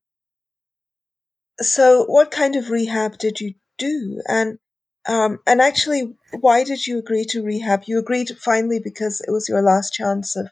So what kind of rehab did you do, and um, and actually, why did you agree to rehab? You agreed finally because it was your last chance of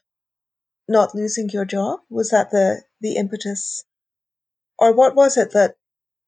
not losing your job. Was that the the impetus, or what was it that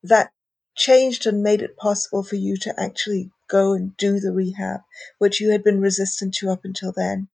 that changed and made it possible for you to actually go and do the rehab, which you had been resistant to up until then?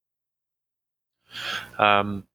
Um,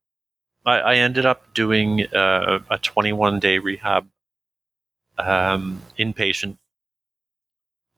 I, I ended up doing uh, a 21 day rehab um, inpatient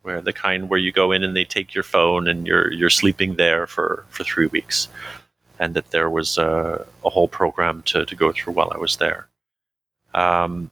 where the kind where you go in and they take your phone and you're you're sleeping there for for three weeks, and that there was a, a whole program to to go through while I was there. Um,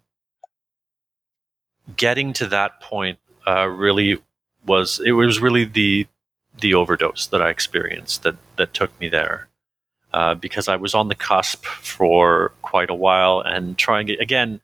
getting to that point uh, really was it was really the the overdose that I experienced that that took me there. Uh, because I was on the cusp for quite a while and trying it again.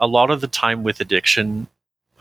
A lot of the time with addiction,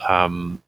um,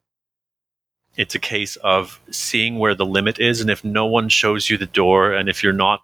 it's a case of seeing where the limit is and if no one shows you the door and if you're not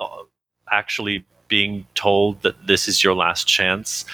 uh, actually being told that this is your last chance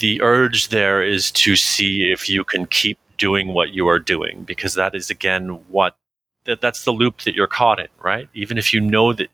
the urge there is to see if you can keep doing what you are doing because that is again what that, that's the loop that you're caught in right even if you know that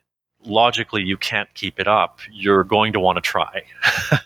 logically you can't keep it up you're going to want to try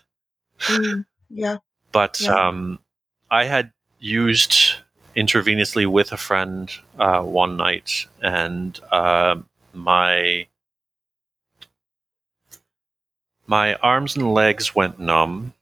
Mm, yeah. but Yeah. um, i had used intravenously with a friend uh, one night and uh, my my arms and legs went numb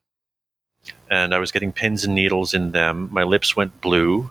and I was getting pins and needles in them. My lips went blue,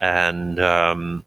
and um,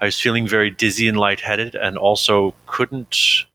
I was feeling very dizzy and lightheaded, and also couldn't.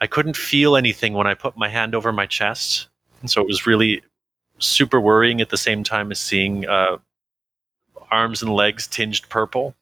I couldn't feel anything when I put my hand over my chest, and so it was really super worrying at the same time as seeing uh, arms and legs tinged purple.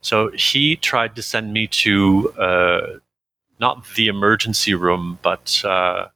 So he tried to send me to uh, not the emergency room, but uh,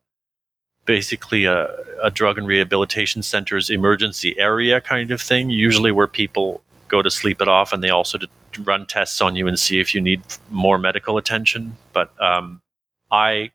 basically a, a drug and rehabilitation center's emergency area kind of thing, usually where people go to sleep it off and they also run tests on you and see if you need more medical attention. But um, I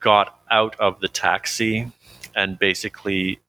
got out of the taxi and basically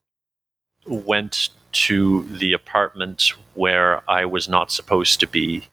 went to the apartment where I was not supposed to be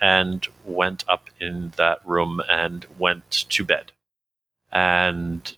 and went up in that room and went to bed. And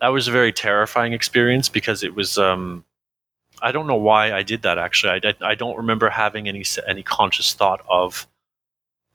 that was a very terrifying experience because it was um, I don't know why I did that actually. I, I, don't remember having any any conscious thought of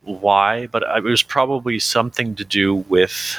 why, but it was probably something to do with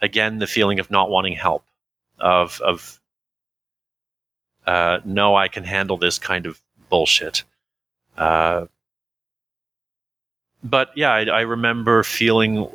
again the feeling of not wanting help, of of uh, no, I can handle this kind of bullshit. Uh, but yeah, I, I remember feeling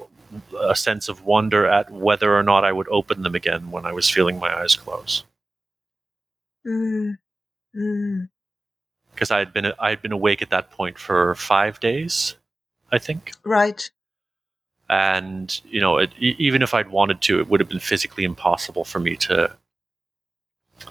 a sense of wonder at whether or not I would open them again when I was feeling my eyes close. Mm, mm, because I had been I had been awake at that point for five days, I think. right. And you know, it, even if I'd wanted to, it would have been physically impossible for me to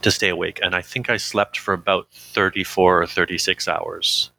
to stay awake. And I think I slept for about thirty four or thirty six hours.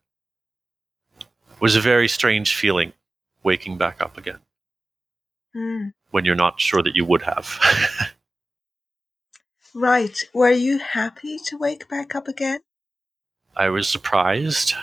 It was a very strange feeling, waking back up again Mm, when you're not sure that you would have. right. Were you happy to wake back up again? I was surprised.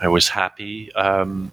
I was happy. Um,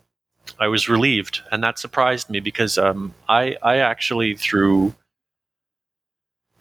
I was relieved, and that surprised me because um, I I actually through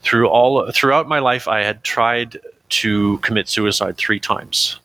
through all throughout my life I had tried to commit suicide three times.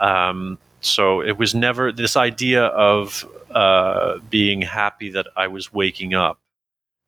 Um, so it was never this idea of uh, being happy that I was waking up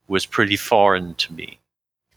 was pretty foreign to me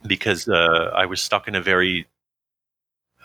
because uh, I was stuck in a very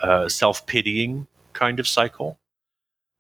uh, self pitying kind of cycle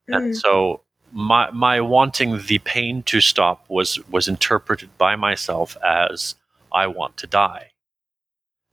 and Mm, so my my wanting the pain to stop was was interpreted by myself as I want to die.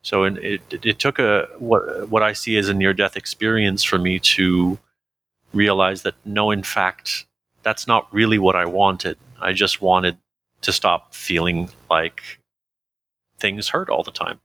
So in, it it it took a what what I see as a near death experience for me to realize that no, in fact, that's not really what I wanted. I just wanted to stop feeling like things hurt all the time.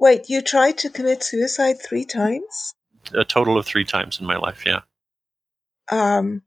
Wait, you tried to commit suicide three times? A total of three times in my life. Yeah. Um,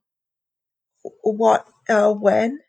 what, uh, when,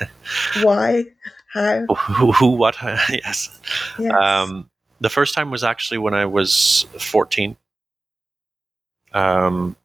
why, how? Who? who what? yes. Yes. Um, the first time was actually when I was 14. Um,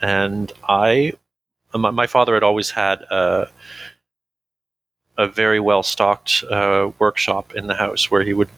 and I, my, my father had always had a, a very well stocked uh, workshop in the house where he would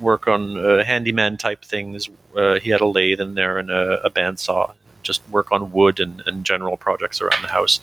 work on uh, handyman type things. Uh, he had a lathe in there and a, a bandsaw, just work on wood and, and general projects around the house.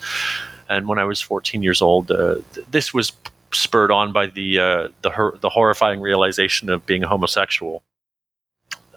And when I was 14 years old, uh, th- this was spurred on by the uh, the hor- the horrifying realization of being homosexual,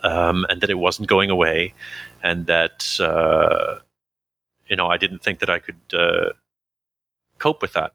um, and that it wasn't going away, and that uh, you know I didn't think that I could uh, cope with that,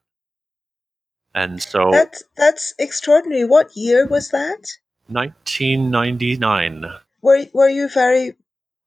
and so That's, that's extraordinary. What year was that? 1999. Were, were you very,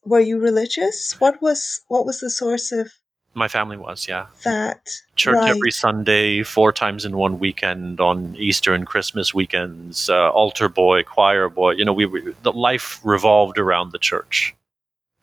were you religious? What was, what was the source of My family was yeah that? church Right. every Sunday, four times in one weekend on Easter and Christmas weekends. Uh, altar boy, choir boy. You know, we were, the life revolved around the church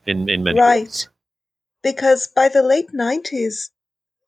in in many Right. ways. because by the late 90s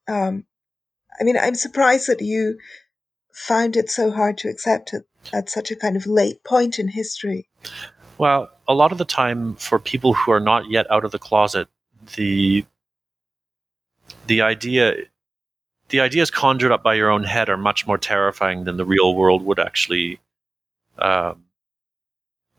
um i mean i'm surprised that you found it so hard to accept at at such a kind of late point in history? Well, a lot of the time, for people who are not yet out of the closet, the the idea the ideas conjured up by your own head are much more terrifying than the real world would actually. Um,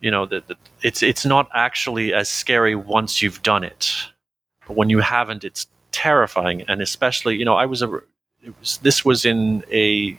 you know that it's it's not actually as scary once you've done it, but when you haven't, it's terrifying. And especially, you know, I was a was, this was in a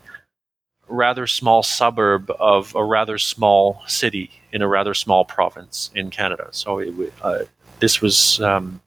rather small suburb of a rather small city in a rather small province in Canada. So it, uh, this was um,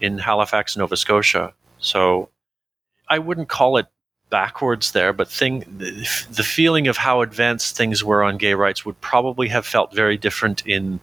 in Halifax, Nova Scotia. So I wouldn't call it backwards there, but thing the, the feeling of how advanced things were on gay rights would probably have felt very different in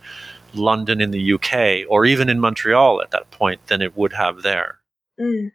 London in the UK or even in Montreal at that point than it would have there. Mm.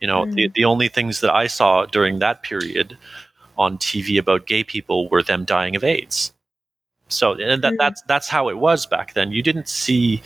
You know, mm. the, the only things that I saw during that period on TV about gay people were them dying of AIDS. So and that, mm. that's that's how it was back then. You didn't see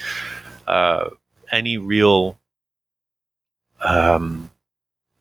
uh, any real um,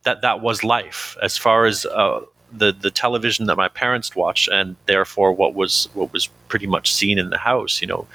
that that was life as far as uh, the the television that my parents watched, and therefore what was what was pretty much seen in the house. You know,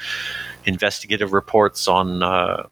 investigative reports on uh,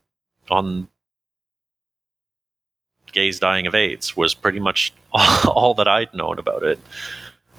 on gays dying of AIDS was pretty much all, that I'd known about it.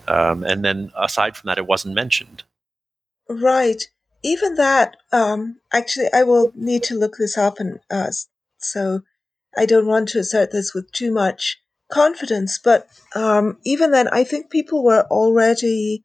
Um, and then aside from that, it wasn't mentioned. Right. Even that, um, actually, I will need to look this up, and uh, so I don't want to assert this with too much confidence, but um, even then, I think people were already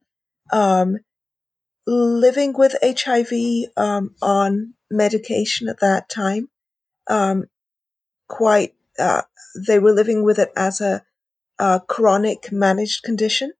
um, living with HIV um, on medication at that time. Um, quite, uh, they were living with it as a, a chronic managed condition.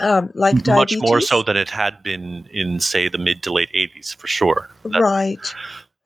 Um, like much diabetes. more so than it had been in, say, the mid to late '80s, for sure. That- right.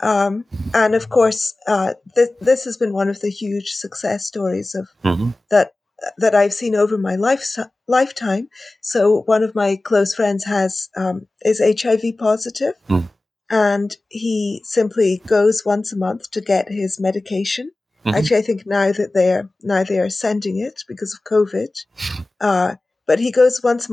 Um, and of course, uh, th- this has been one of the huge success stories of mm-hmm. that that I've seen over my life lifetime. So one of my close friends has um, is HIV positive, mm. and he simply goes once a month to get his medication. Mm-hmm. Actually, I think now that they're now they are sending it because of COVID. Uh, but he goes once a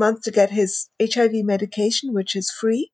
month to get his HIV medication, which is free.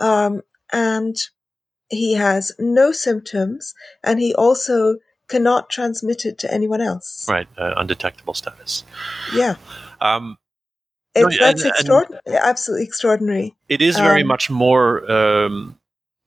Um, and he has no symptoms, and he also cannot transmit it to anyone else. Right, uh, undetectable status. Yeah. Um, it, no, that's and, extraordinary, and absolutely extraordinary. It is very um, much more um,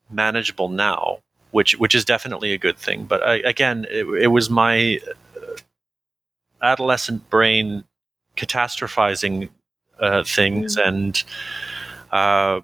manageable now, which which is definitely a good thing. But I, again, it, it, was my uh, adolescent brain catastrophizing uh, things, mm. and uh,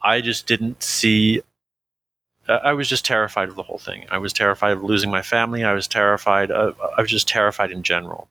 I just didn't see I was just terrified of the whole thing. I was terrified of losing my family. I was terrified. Of, I was just terrified in general.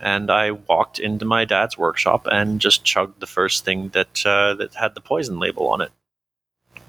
And I walked into my dad's workshop and just chugged the first thing that uh, that had the poison label on it.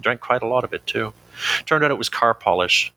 Drank quite a lot of it too. Turned out it was car polish.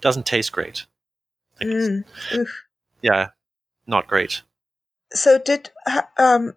Doesn't taste great. Mm, yeah, not great. So did um,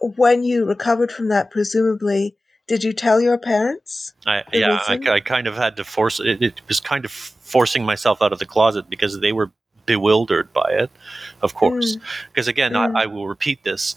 when you recovered from that, presumably did you tell your parents? I, yeah, I, I, kind of had to force it. It was kind of forcing myself out of the closet because they were bewildered by it, of course. Because mm. again, mm. I, I, will repeat this: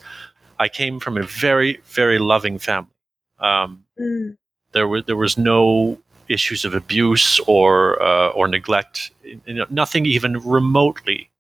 I came from a very, very loving family. Um, mm. There was there was no issues of abuse or uh, or neglect, you know, nothing even remotely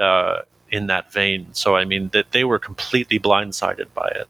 uh, in that vein. So I mean that they were completely blindsided by it.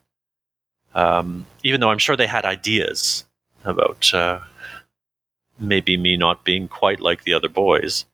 Um, even though I'm sure they had ideas about uh, maybe me not being quite like the other boys.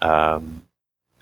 Um,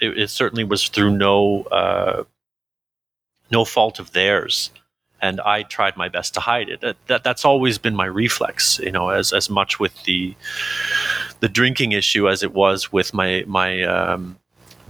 it, it, certainly was through no uh, no fault of theirs, and I tried my best to hide it. That, that, that's always been my reflex, you know, as as much with the the drinking issue as it was with my my um,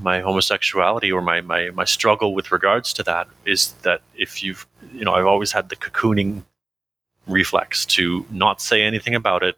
my homosexuality or my, my my struggle with regards to that is that if you've you know I've always had the cocooning reflex to not say anything about it,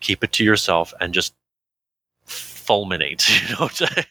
keep it to yourself, and just fulminate. You know,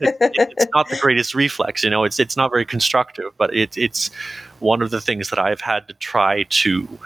it, it, it's not the greatest reflex. You know, it's it's not very constructive, but it, it's one of the things that I've had to try to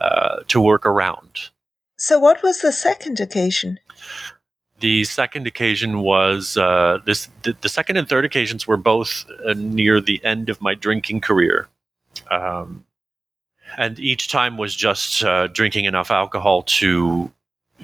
uh, to work around. So, what was the second occasion? The second occasion was uh, this. The, the, second and third occasions were both uh, near the end of my drinking career, Um, and each time was just uh, drinking enough alcohol to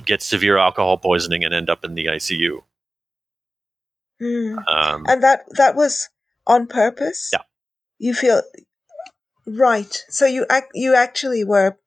get severe alcohol poisoning and end up in the ICU. Mm. Um, and that that was on purpose. Yeah. You feel right. So you act. You actually were.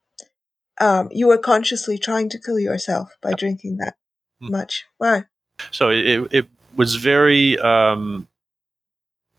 Um, you were consciously trying to kill yourself by drinking that. Much. Wow. So it it was very. Um,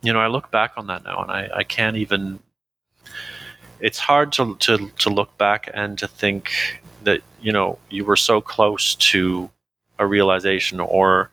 you know, I look back on that now, and I, I can't even. It's hard to, to to look back and to think that you know you were so close to a realization or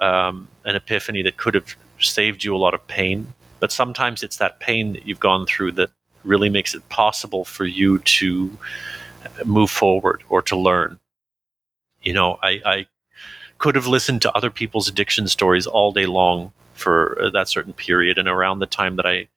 um, an epiphany that could have saved you a lot of pain. But sometimes it's that pain that you've gone through that really makes it possible for you to move forward or to learn. You know, I, I could have listened to other people's addiction stories all day long for uh, that certain period, and around the time that I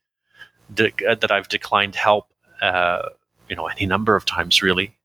de- uh, that I've declined help, uh, you know, any number of times really,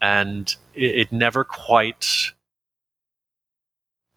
and it, it never quite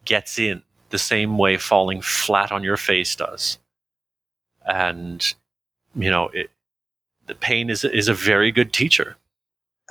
gets in the same way falling flat on your face does. And, you know, it, the pain is, is a very good teacher.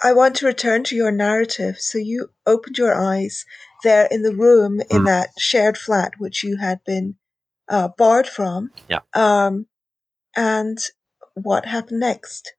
I want to return to your narrative. So you opened your eyes there in the room in mm. that shared flat, which you had been uh, barred from. Yeah. Um, and what happened next?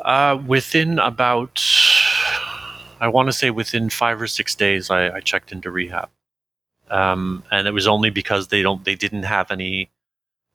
Uh, within about, I want to say within five or six days, I, I checked into rehab um, and it was only because they don't they didn't have any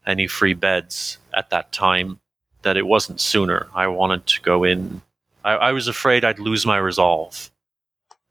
any free beds at that time that it wasn't sooner. I wanted to go in. I, I was afraid I'd lose my resolve,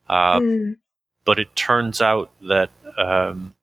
uh, mm. but it turns out that um,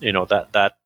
you know that that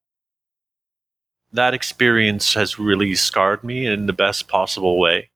that experience has really scarred me in the best possible way.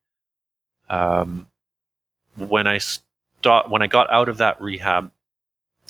Um, when I st- when I got out of that rehab,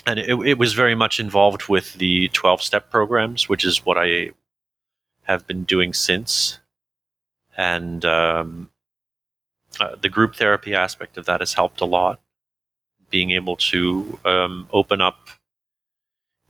and it, it was very much involved with the 12 step programs, which is what I have been doing since. And um, uh, the group therapy aspect of that has helped a lot. Being able to um, open up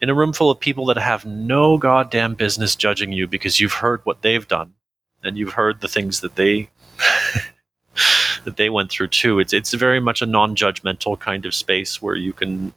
in a room full of people that have no goddamn business judging you because you've heard what they've done and you've heard the things that they that they went through too. It's it's very much a non-judgmental kind of space where you can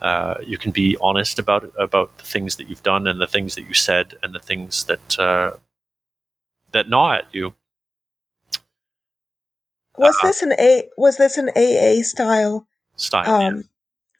uh, you can be honest about about the things that you've done and the things that you said and the things that uh, that gnaw at you. Was uh, this an a was this an AA style style? Um,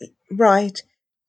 yeah. Right.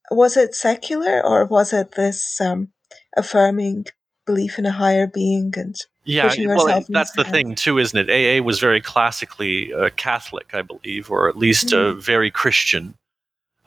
Was it secular or was it this um, affirming belief in a higher being and yeah, well, that's the thing too, isn't it? AA was very classically uh, Catholic, I believe, or at least mm. very Christian.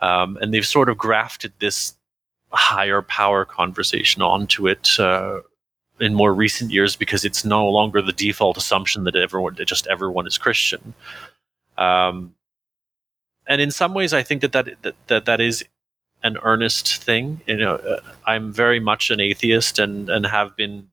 Um, and they've sort of grafted this higher power conversation onto it uh, in more recent years because it's no longer the default assumption that everyone, that just everyone is Christian. Um, and in some ways, I think that that, that, that, that is an earnest thing. You know, uh, I'm very much an atheist and, and have been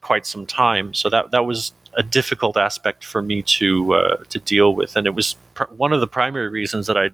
quite some time. So that, that was a difficult aspect for me to, uh, to deal with. And it was pr- one of the primary reasons that I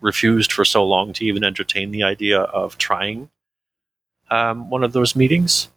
refused for so long to even entertain the idea of trying um, one of those meetings.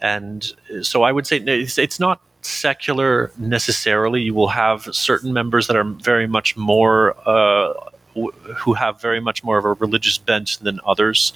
And so I would say it's, it's not secular necessarily. You will have certain members that are very much more, uh, w- who have very much more of a religious bent than others.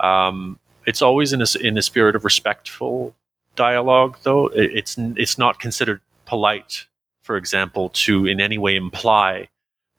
Um, it's always in a, in a spirit of respectful dialogue, though. It's, it's not considered polite, for example, to in any way imply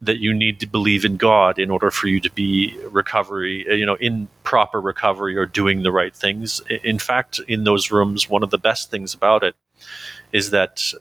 that you need to believe in God in order for you to be recovery, uh, you know, in proper recovery or doing the right things. In fact, in those rooms, one of the best things about it is that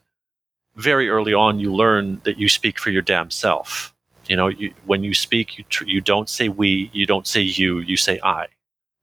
very early on you learn that you speak for your damn self. You know, you, when you speak, you tr- you don't say we, you don't say you, you say I,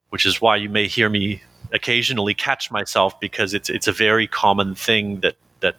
which is why you may hear me occasionally catch myself because it's it's a very common thing that that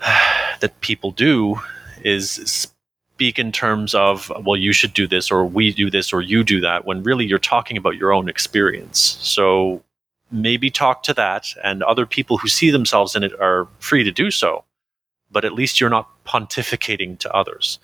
that people do is speak in terms of well you should do this or we do this or you do that when really you're talking about your own experience. So maybe talk to that and other people who see themselves in it are free to do so but at least you're not pontificating to others.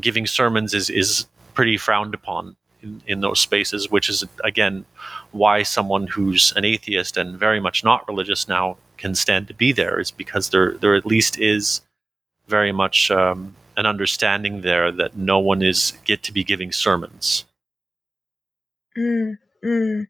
Giving sermons is is pretty frowned upon in, in those spaces, which is again why someone who's an atheist and very much not religious now can stand to be there is because there there at least is very much um, an understanding there that no one is get to be giving sermons. Mm, mm.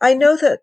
I know that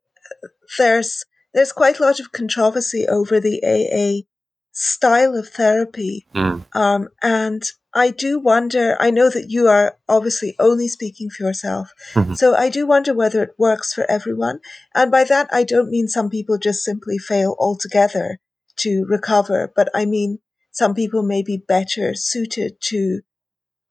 there's there's quite a lot of controversy over the AA style of therapy, mm. um, and I do wonder. I know that you are obviously only speaking for yourself, mm-hmm. so I do wonder whether it works for everyone. And by that, I don't mean some people just simply fail altogether to recover, but I mean some people may be better suited to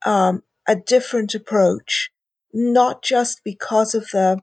um, a different approach, not just because of the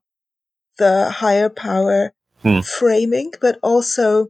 the higher power hmm. framing, but also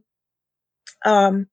um,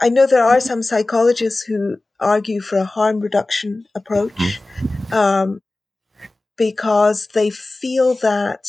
I know there are some psychologists who argue for a harm reduction approach mm-hmm. um, because they feel that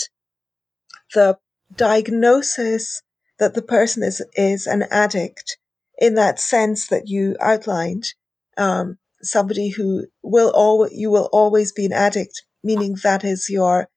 the diagnosis that the person is is an addict in that sense that you outlined, um, somebody who will always you will always be an addict, meaning that is your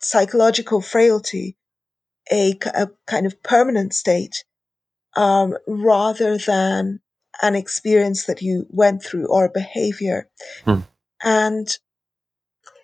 psychological frailty, a, a kind of permanent state, um, rather than an experience that you went through or a behavior. Hmm. And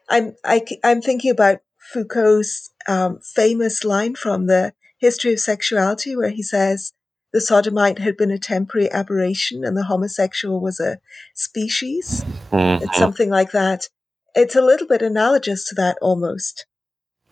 I'm I, am i am thinking about Foucault's um, famous line from the History of Sexuality, where he says the sodomite had been a temporary aberration and the homosexual was a species. Mm-hmm. It's something like that. It's a little bit analogous to that almost.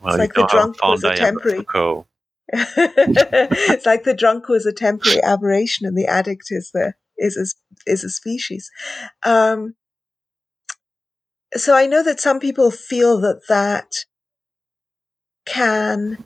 Well, it's like the drunk was a temporary. it's like the drunk was a temporary aberration and the addict is the is a is a species. Um, so I know that some people feel that that can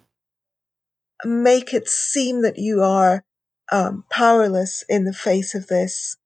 make it seem that you are um, powerless in the face of this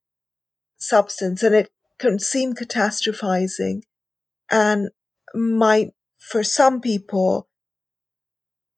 substance, and it can seem catastrophizing and might, for some people,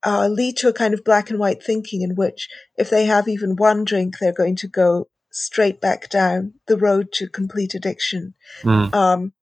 uh, lead to a kind of black and white thinking in which if they have even one drink, they're going to go straight back down the road to complete addiction. Mm. Um,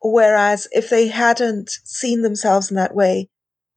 whereas if they hadn't seen themselves in that way,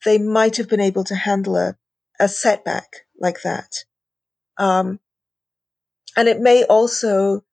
they might have been able to handle a, a setback like that. Um, and it may also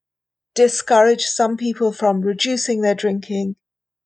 discourage some people from reducing their drinking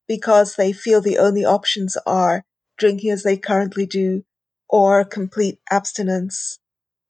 because they feel the only options are drinking as they currently do or complete abstinence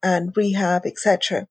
and rehab, etc.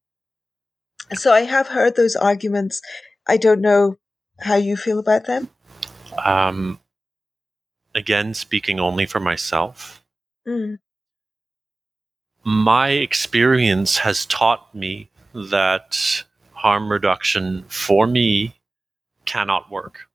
So I have heard those arguments. I don't know how you feel about them. Um, again, speaking only for myself, mm. My experience has taught me that harm reduction for me cannot work.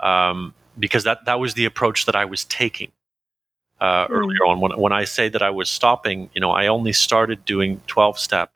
Um, because that, that was the approach that I was taking uh, mm. earlier on. When, when I say that I was stopping, you know, I only started doing 12 step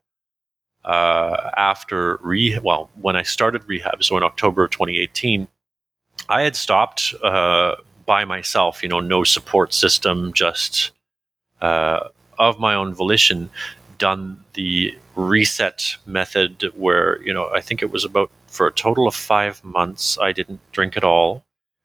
uh, after rehab. Well, when I started rehab, so in October of 2018, I had stopped uh, by myself, you know, no support system, just uh, of my own volition, done the reset method where, you know, I think it was about for a total of five months, I didn't drink at all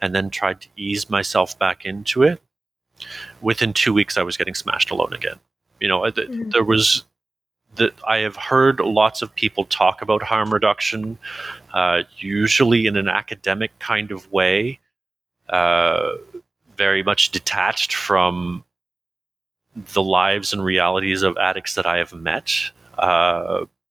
and then tried to ease myself back into it. Within two weeks, I was getting smashed alone again. You know, th- mm-hmm. there was that I have heard lots of people talk about harm reduction, uh, usually in an academic kind of way, uh, very much detached from the lives and realities of addicts that I have met. Uh,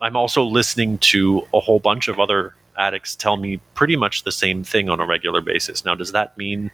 I'm also listening to a whole bunch of other addicts tell me pretty much the same thing on a regular basis. Now, does that mean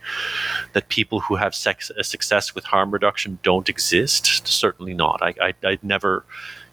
that people who have sex, success with harm reduction don't exist? Certainly not. I, I, I never,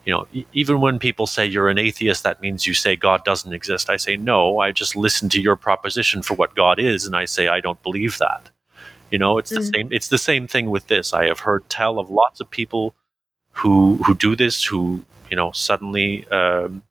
you know, even when people say you're an atheist, that means you say God doesn't exist. I say, no, I just listen to your proposition for what God is, and I say, I don't believe that. You know, it's mm. the same. It's the same thing with this. I have heard tell of lots of people who who do this, who you know, suddenly um,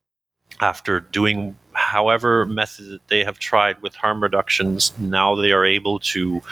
after doing however method they have tried with harm reductions, now they are able to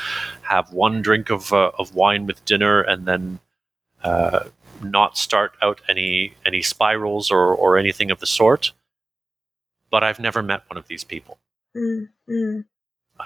have one drink of uh, of wine with dinner and then uh, not start out any any spirals or or anything of the sort. But I've never met one of these people. Mm, mm.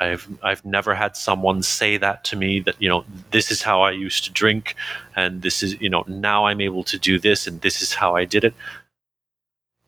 I've I've never had someone say that to me that you know this is how I used to drink and this is you know now I'm able to do this and this is how I did it.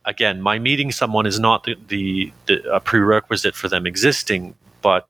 Again, my meeting someone is not the, the, the a prerequisite for them existing, but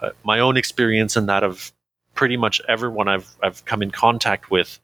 uh, my own experience and that of pretty much everyone I've I've come in contact with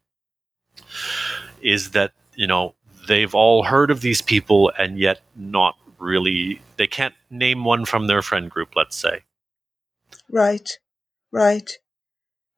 is that you know they've all heard of these people and yet not really they can't name one from their friend group let's say right right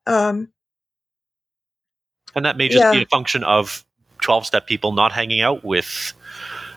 um and that may just yeah. be a function of 12 step people not hanging out with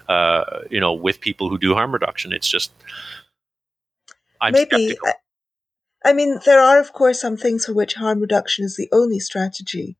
uh you know with people who do harm reduction it's just I'm maybe I, I mean there are of course some things for which harm reduction is the only strategy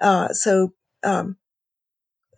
uh so um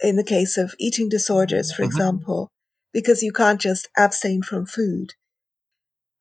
in the case of eating disorders, for mm-hmm. example, because you can't just abstain from food.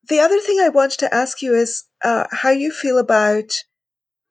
The other thing I wanted to ask you is uh, how you feel about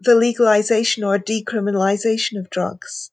the legalization or decriminalization of drugs.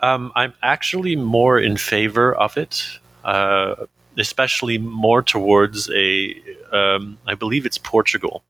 Um, I'm actually more in favor of it, uh, especially more towards a. Um, I believe it's Portugal,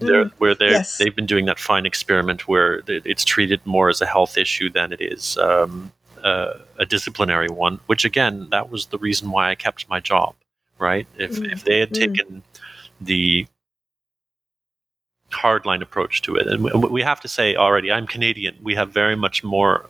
mm, where they yes. they've been doing that fine experiment where it's treated more as a health issue than it is um, uh, a disciplinary one. Which again, that was the reason why I kept my job. Right? If mm. if they had mm. taken the hardline approach to it, and we have to say already, I'm Canadian. We have very much more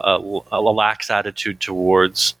uh, a lax attitude towards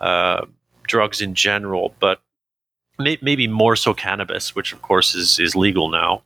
uh, drugs in general, but may- maybe more so cannabis, which of course is is legal now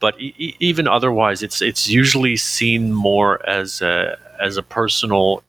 but e- even otherwise, it's it's usually seen more as a as a personal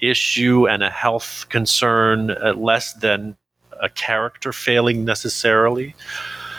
issue and a health concern, uh, less than a character failing necessarily.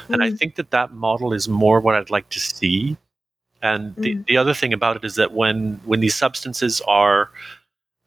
Mm. And I hmm. think that that model is more what I'd like to see. And mm. the, hmm. the other thing about it is that when when these substances are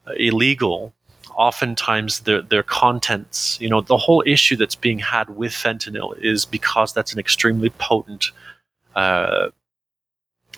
uh, illegal, oftentimes their their contents, you know, the whole issue that's being had with fentanyl is because that's an extremely potent uh,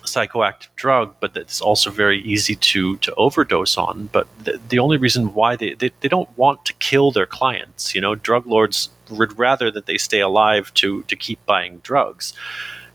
psychoactive drug, but that's also very easy to to overdose on. But the, the only reason why they, they, they don't want to kill their clients, you know, drug lords would rather that they stay alive to to keep buying drugs.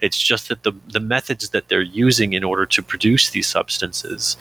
It's just that the the methods that they're using in order to produce these substances.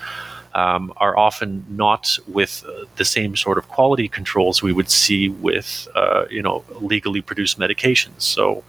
Um, are often not with uh, the same sort of quality controls we would see with, uh, you know, legally produced medications. So,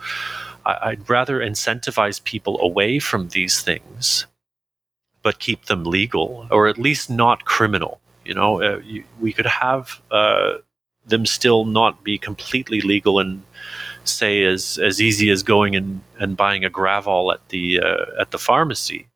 I'd rather incentivize people away from these things, but keep them legal or at least not criminal. You know, uh, you, we could have uh, them still not be completely legal and say as as easy as going and, and buying a Gravol at the uh, at the pharmacy.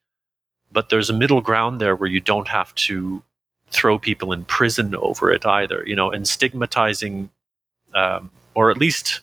But there's a middle ground there where you don't have to throw people in prison over it either. You know, and stigmatizing, um, or at least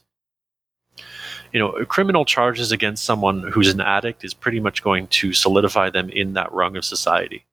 you know, criminal charges against someone who's an addict is pretty much going to solidify them in that rung of society.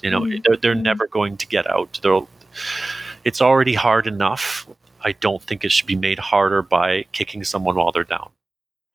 You know, mm-hmm. they're, they're never going to get out. They'll, it's already hard enough. I don't think it should be made harder by kicking someone while they're down.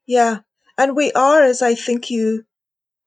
Yeah. And we are, as I think you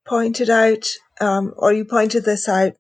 pointed out, um, or you pointed this out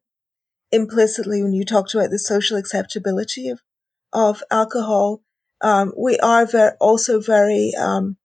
implicitly when you talked about the social acceptability of, of alcohol. Um, we are very, also very um,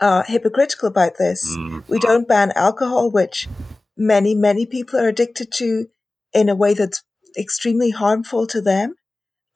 uh, hypocritical about this. Mm. We don't ban alcohol, which many, many people are addicted to in a way that's extremely harmful to them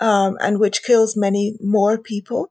um, and which kills many more people.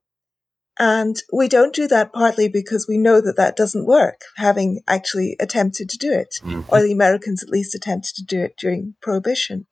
And we don't do that partly because we know that that doesn't work, having actually attempted to do it, mm-hmm. or the Americans at least attempted to do it during Prohibition.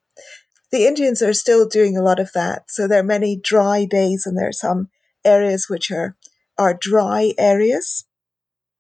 The Indians are still doing a lot of that. So there are many dry days and there are some areas which are, are dry areas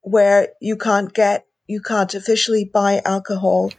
where you can't get, you can't officially buy alcohol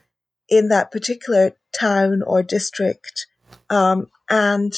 in that particular town or district. Um, and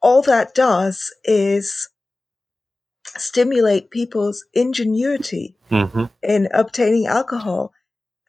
all that does is stimulate people's ingenuity mm-hmm. in obtaining alcohol.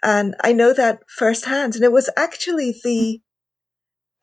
And I know that firsthand. And it was actually the,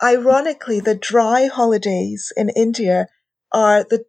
ironically, the dry holidays in India are the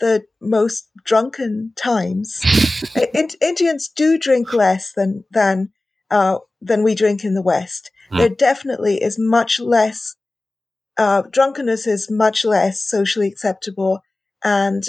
the most drunken times. in- Indians do drink less than than uh, than we drink in the West. Mm. There definitely is much less uh, drunkenness is much less socially acceptable, and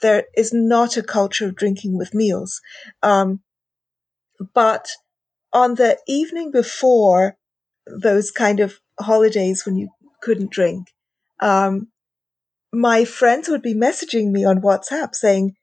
there is not a culture of drinking with meals. Um, but on the evening before those kind of holidays when you couldn't drink, um, my friends would be messaging me on WhatsApp saying,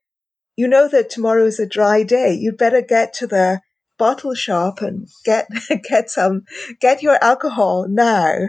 you know that tomorrow is a dry day. You'd better get to the bottle shop and get get some get your alcohol now.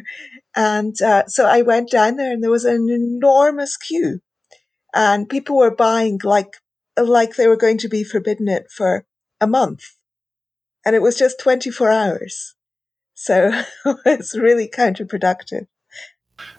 And uh, so I went down there, and there was an enormous queue, and people were buying like like they were going to be forbidden it for a month, and it was just twenty four hours. So it's really counterproductive.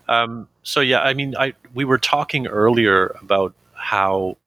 Um, so yeah, I mean, I we were talking earlier about how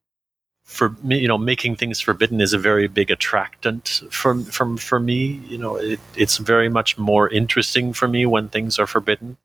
for me, you know, making things forbidden is a very big attractant from from for me. You know, it, it's very much more interesting for me when things are forbidden,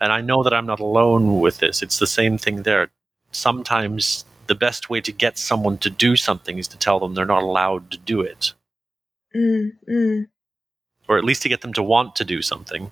and I know that I'm not alone with this. It's the same thing there. Sometimes the best way to get someone to do something is to tell them they're not allowed to do it, mm, mm. or at least to get them to want to do something.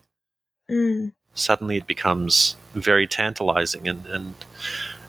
Mm suddenly it becomes very tantalizing and and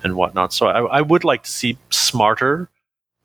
and whatnot. So I, I would like to see smarter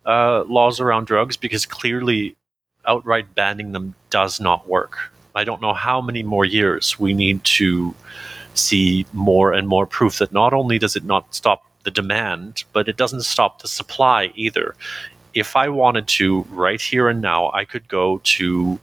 uh, laws around drugs because clearly outright banning them does not work. I don't know how many more years we need to see more and more proof that not only does it not stop the demand, but it doesn't stop the supply either. If I wanted to, right here and now, I could go to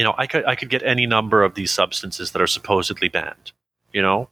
you know, I could I could get any number of these substances that are supposedly banned. You know,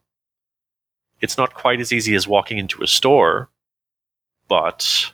it's not quite as easy as walking into a store, but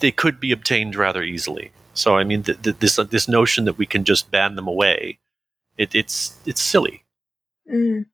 they could be obtained rather easily. So I mean, th- th- this uh, this notion that we can just ban them away, it, it's it's silly. Mm.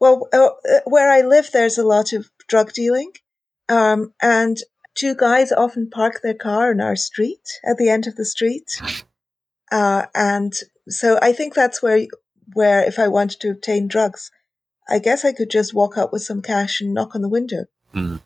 Well, uh, uh, where I live, there's a lot of drug dealing, um, and two guys often park their car in our street at the end of the street. Uh, and so I think that's where, where if I wanted to obtain drugs, I guess I could just walk up with some cash and knock on the window. Mm.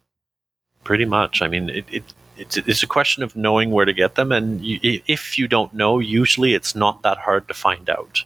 Pretty much. I mean, it, it it's, it's a question of knowing where to get them, and you, if you don't know, usually it's not that hard to find out.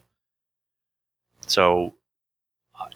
So,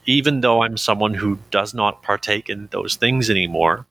even though I'm someone who does not partake in those things anymore,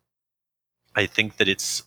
I think that it's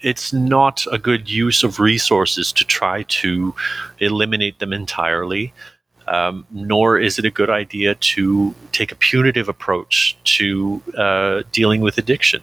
it's not a good use of resources to try to eliminate them entirely. Um, nor is it a good idea to take a punitive approach to uh, dealing with addiction.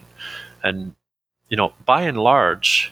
And, you know, by and large,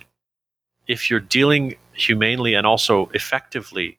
if you're dealing humanely and also effectively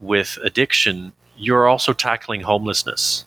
with addiction, you're also tackling homelessness.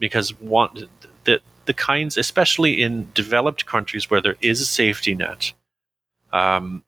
Because one, the, the kinds, especially in developed countries where there is a safety net, um,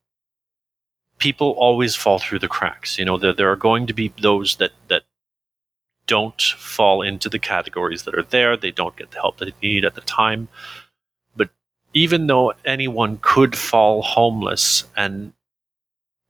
people always fall through the cracks. You know, there, there are going to be those that, that don't fall into the categories that are there. They don't get the help that they need at the time. But even though anyone could fall homeless and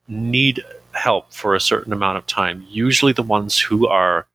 need help for a certain amount of time, usually the ones who are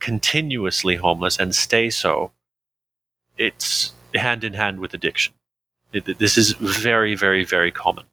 continuously homeless and stay so, it's hand in hand with addiction. This is very, very, very common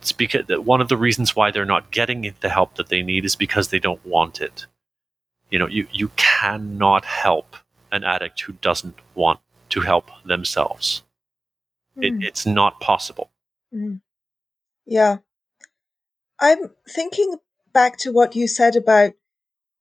it's because one of the reasons why they're not getting the help that they need is because they don't want it. You know, you, you cannot help an addict who doesn't want to help themselves. Mm. It, hmm. it's not possible. Mm. Yeah. I'm thinking back to what you said about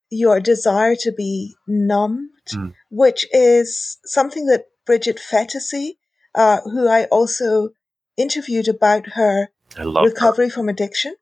your desire to be numbed, mm. which is something that Bridget Phetasy, uh, who I also interviewed about her recovery from addiction.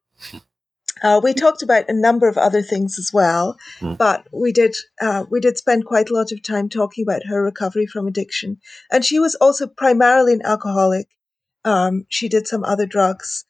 Uh, we talked about a number of other things as well, mm. but we did uh, we did spend quite a lot of time talking about her recovery from addiction, and she was also primarily an alcoholic. Um, she did some other drugs,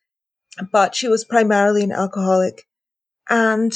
but she was primarily an alcoholic, and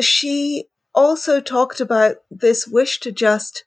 she also talked about this wish to just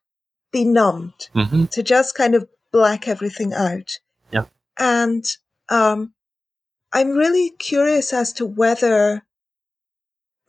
be numbed, mm-hmm. to just kind of black everything out. Yeah, and um, I'm really curious as to whether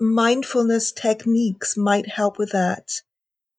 mindfulness techniques might help with that.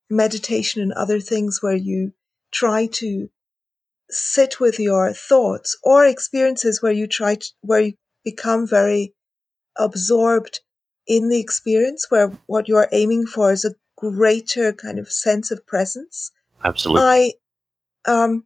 Meditation and other things where you try to sit with your thoughts or experiences where you try to, where you become very absorbed in the experience where what you're aiming for is a greater kind of sense of presence. Absolutely. I um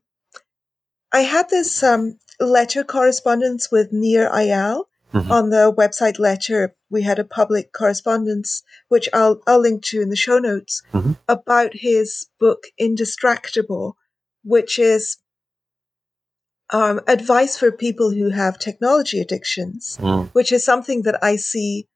I had this um, letter correspondence with Nir Eyal Mhm. on the website Letter. We had a public correspondence, which I'll I'll link to in the show notes, Mhm. about his book Indistractable, which is um, advice for people who have technology addictions, Mm. which is something that I see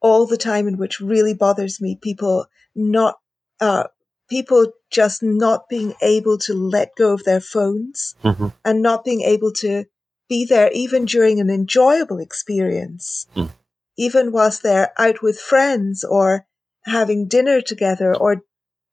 all the time and which really bothers me. People not uh, people just not being able to let go of their phones Mhm. and not being able to be there even during an enjoyable experience, Mm. even whilst they're out with friends or having dinner together or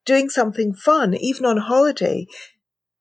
doing something fun, even on holiday,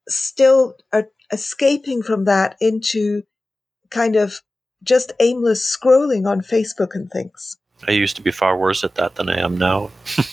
still are escaping from that into kind of just aimless scrolling on Facebook and things. I used to be far worse at that than I am now.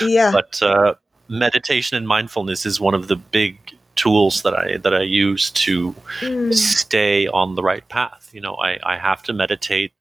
Yeah. but uh, meditation and mindfulness is one of the big tools that I that I use to Mm. stay on the right path. You know, I, I have to meditate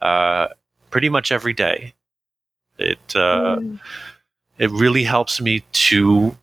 uh, pretty much every day. It uh, Mm. it really helps me to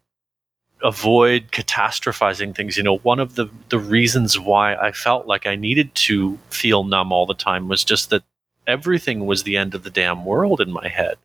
avoid catastrophizing things. You know, one of the the reasons why I felt like I needed to feel numb all the time was just that everything was the end of the damn world in my head.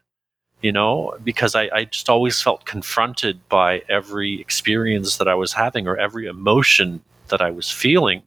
You know, because I, I just always felt confronted by every experience that I was having or every emotion that I was feeling.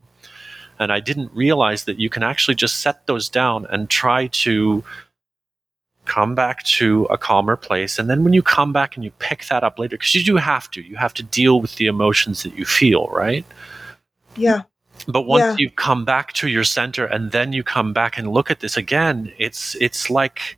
And I didn't realize that you can actually just set those down and try to come back to a calmer place. And then when you come back and you pick that up later, because you do have to, you have to deal with the emotions that you feel, right? Yeah. But once Yeah. you come back to your center and then you come back and look at this again, it's it's like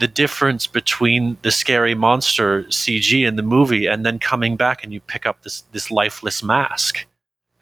the difference between the scary monster CG in the movie and then coming back and you pick up this this lifeless mask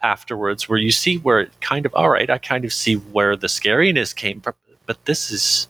afterwards where you see where it kind of all right, I kind of see where the scariness came from, but this is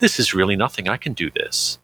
this is really nothing. I can do this.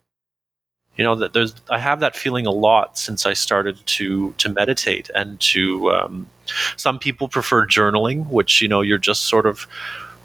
You know that there's I have that feeling a lot since I started to to meditate and to um, some people prefer journaling, which you know you're just sort of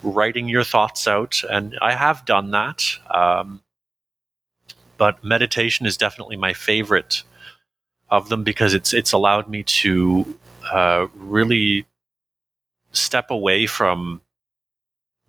writing your thoughts out, and I have done that. Um, but meditation is definitely my favorite of them because it's it's allowed me to uh, really step away from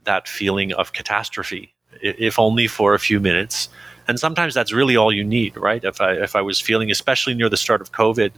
that feeling of catastrophe, if only for a few minutes. And sometimes that's really all you need, right? If I if I was feeling, especially near the start of COVID,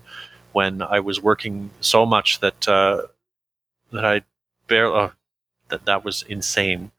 when I was working so much that uh, that I barely uh, that that was insane.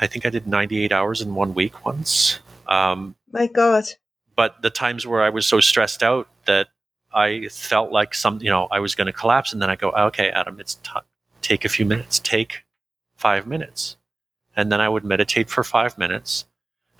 I think I did 98 hours in one week once. Um, My God. but the times where I was so stressed out that I felt like some, you know, I was going to collapse, and then I go, okay, Adam, it's t- take a few minutes, take five minutes, and then I would meditate for five minutes,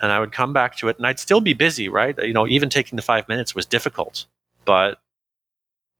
and I would come back to it, and I'd still be busy, right? You know, even taking the five minutes was difficult, but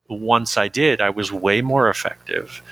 once I did, I was way more effective,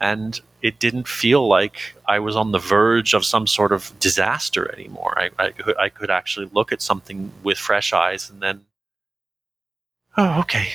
and it didn't feel like I was on the verge of some sort of disaster anymore. I, I, could, I could actually look at something with fresh eyes and then, oh, okay.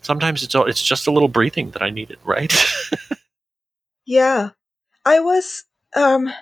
Sometimes it's all, it's just a little breathing that I needed, right? Yeah. I was um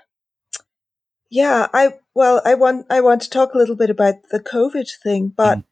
yeah, I well I want I want to talk a little bit about the COVID thing, but Mhm.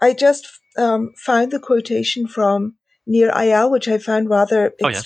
I just um found the quotation from Nir Eyal, which I found rather Oh, yes.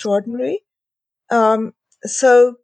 Um so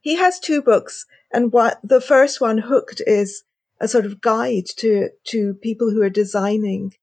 he has two books and what the first one hooked is a sort of guide to to people who are designing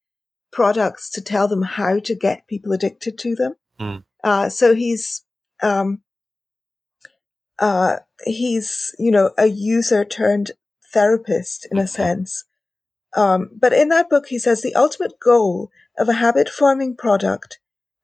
products to tell them how to get people addicted to them. Mm. uh, so he's um, uh, he's you know a user turned therapist in a sense. Um, but in that book he says the ultimate goal of a habit forming product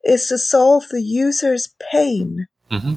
is to solve the user's pain hmm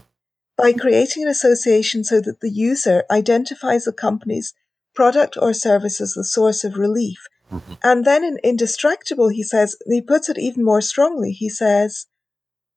by creating an association so that the user identifies the company's product or service as the source of relief. hmm And then in Indistractable, he says, he puts it even more strongly. He says,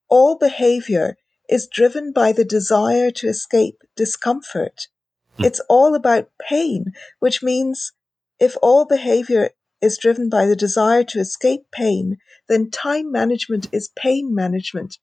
all behavior is driven by the desire to escape discomfort. Hmm. It's all about pain, which means if all behavior is driven by the desire to escape pain, then time management is pain management.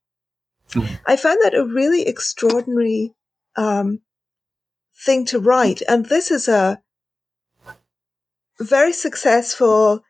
Hmm. I found that a really extraordinary um, thing to write. And this is a very successful,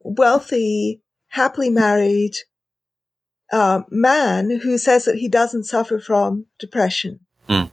wealthy, happily married uh, man who says that he doesn't suffer from depression. Mm.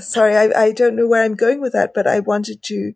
Sorry, I, I don't know where I'm going with that, but I wanted to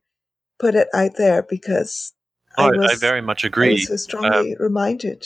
put it out there because Oh, I I, was I very much I agree. was so strongly reminded.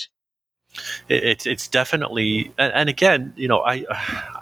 It, it's it's definitely and, and again, you know, I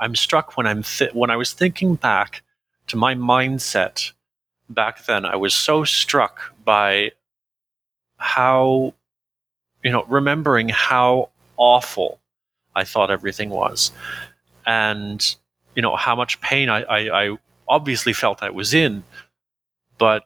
I'm struck when I'm th- when I was thinking back to my mindset back then. I was so struck by how you know remembering how awful I thought everything was, and you know how much pain I, I, I obviously felt I was in, but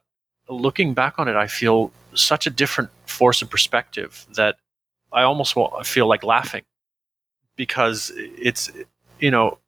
looking back on it, I feel such a different force of perspective that I almost feel like laughing because it's you know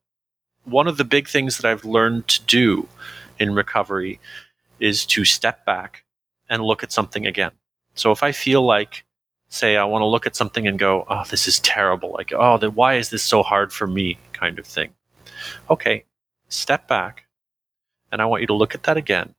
one of the big things that I've learned to do in recovery is to step back and look at something again. So if I feel like say I want to look at something and go, "Oh, this is terrible." Like, "Oh, then why is this so hard for me?" kind of thing. Okay, step back and I want you to look at that again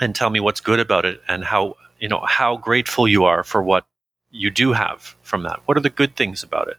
and tell me what's good about it and how, you know, how grateful you are for what you do have from that. What are the good things about it?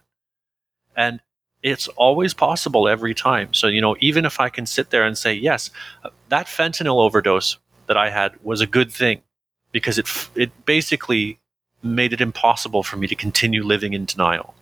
And it's always possible every time. So, you know, even if I can sit there and say, yes, uh, that fentanyl overdose that I had was a good thing because it, it basically made it impossible for me to continue living in denial.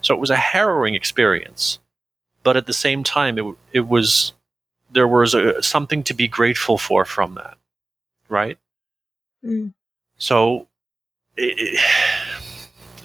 So it was a harrowing experience. But at the same time, it, it was, there was a, something to be grateful for from that. Right? Mm. So, i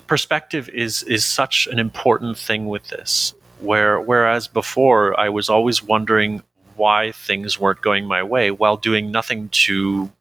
perspective is is such an important thing with this. Where whereas before I was always wondering why things weren't going my way while doing nothing to,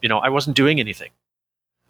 you know, I wasn't doing anything.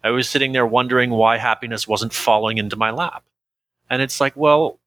I was sitting there wondering why happiness wasn't falling into my lap, and it's like, well,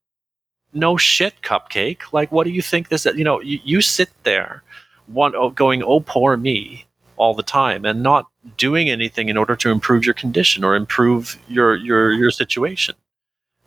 no shit, cupcake. Like, what do you think this? You know, you, you sit there, one oh, going, oh poor me, all the time and not doing anything in order to improve your condition or improve your your your situation.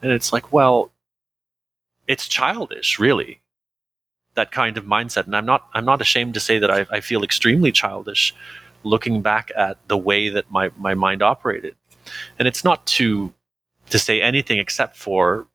And it's like well it's childish really that kind of mindset. And i'm not i'm not ashamed to say that i, I feel extremely childish looking back at the way that my my mind operated. And it's not to to say anything except for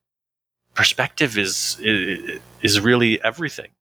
perspective is is, is really everything.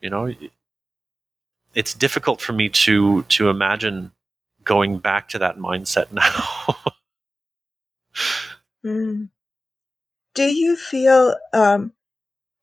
You know it's difficult for me to to imagine going back to that mindset now. Mm. Do you feel um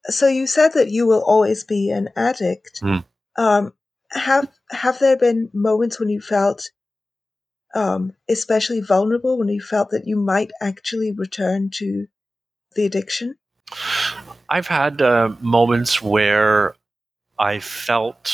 so you said that you will always be an addict. Mm. Um have have there been moments when you felt um especially vulnerable when you felt that you might actually return to the addiction? I've had uh, moments where I felt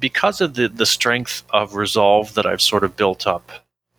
because of the, the strength of resolve that I've sort of built up,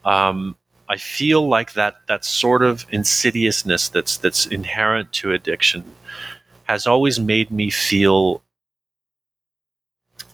um, I feel like that that sort of insidiousness that's that's inherent to addiction has always made me feel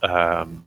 um,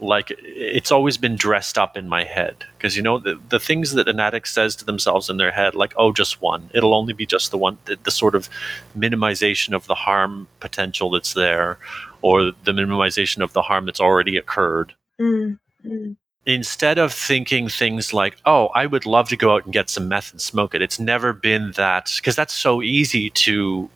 like it's always been dressed up in my head. Because you know the, the things that an addict says to themselves in their head like oh just one. It'll only be just the one the, the sort of minimization of the harm potential that's there or the minimization of the harm that's already occurred Mm. Mm. instead of thinking things like oh i would love to go out and get some meth and smoke it it's never been that because that's so easy to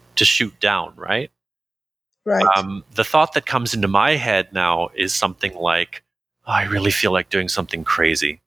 to shoot down right Right. um, the thought that comes into my head now is something like, oh, I really feel like doing something crazy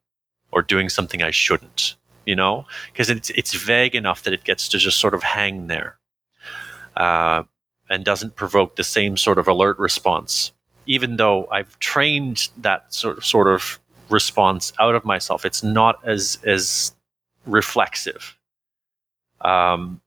or doing something I shouldn't, you know, because it's, it's vague enough that it gets to just sort of hang there uh, and doesn't provoke the same sort of alert response. Even though I've trained that sort of, sort of response out of myself, it's not as, as reflexive. Um,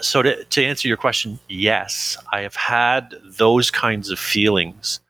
so to, to answer your question yes i have had those kinds of feelings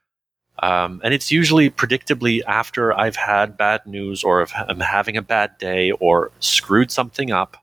um, and it's usually predictably after i've had bad news or if i'm having a bad day or screwed something up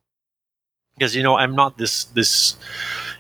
because you know i'm not this this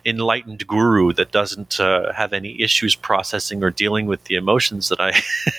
enlightened guru that doesn't uh, have any issues processing or dealing with the emotions that i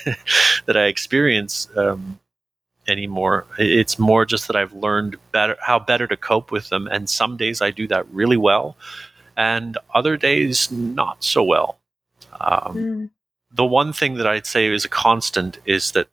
that i experience um, anymore. It's more just that I've learned better how better to cope with them, and some days I do that really well, and other days not so well. Um, Mm. the one thing that I'd say is a constant is that,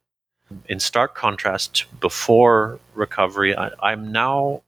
in stark contrast to before recovery, I, I'm now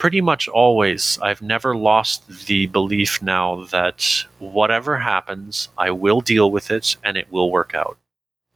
pretty much always, I've never lost the belief now that whatever happens, I will deal with it and it will work out.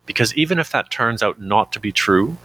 Because even if that turns out not to be true,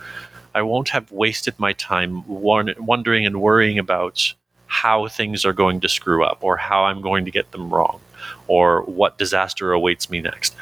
I won't have wasted my time wondering and worrying about how things are going to screw up or how I'm going to get them wrong or what disaster awaits me next.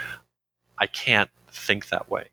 I can't think that way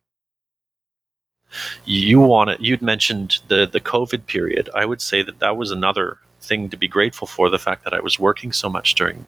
you want it you'd mentioned the the covid period. I would say that that was another thing to be grateful for the fact that i was working so much during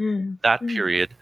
mm. that mm. period.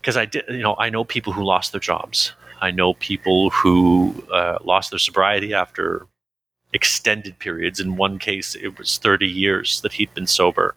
Because i did you know i know people who lost their jobs. I know people who uh, lost their sobriety after extended periods. In one case it was 30 years that he'd been sober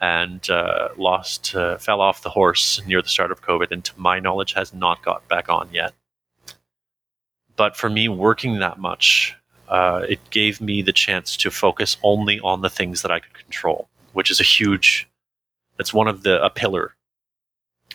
and uh, lost uh, fell off the horse near the start of covid and to my knowledge has not got back on yet but for me, working that much, uh, it gave me the chance to focus only on the things that I could control, which is a huge. That's one of the a pillar.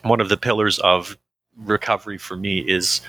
One of the pillars of recovery for me is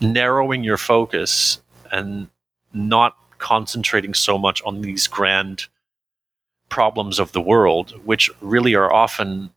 narrowing your focus and not concentrating so much on these grand problems of the world, which really are often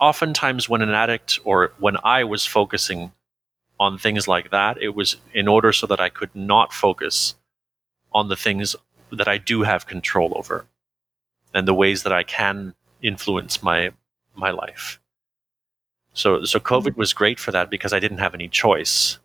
oftentimes when an addict or when I was focusing on things like that. It was in order so that I could not focus on the things that I do have control over and the ways that I can influence my my life. So so COVID was great for that because I didn't have any choice.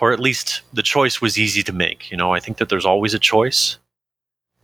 Or at least the choice was easy to make. You know, I think that there's always a choice,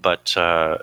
but uh,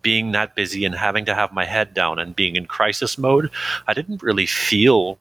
being that busy and having to have my head down and being in crisis mode, I didn't really feel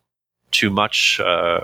too much uh,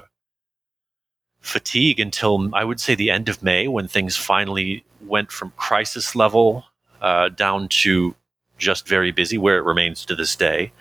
fatigue until I would say the end of May when things finally went from crisis level uh, down to just very busy, where it remains to this day.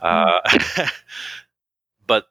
Uh, mm. but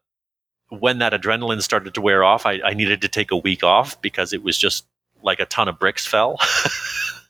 when that adrenaline started to wear off, I, I, needed to take a week off because it was just like a ton of bricks fell.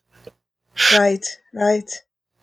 right, right.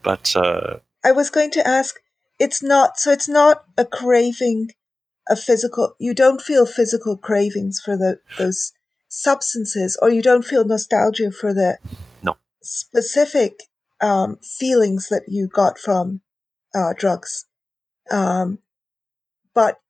But uh, I was going to ask. It's not so. It's not a craving a physical you don't feel physical cravings for the those substances or you don't feel nostalgia for the no. specific um, feelings that you got from uh, drugs um, but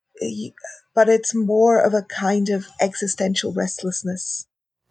but it's more of a kind of existential restlessness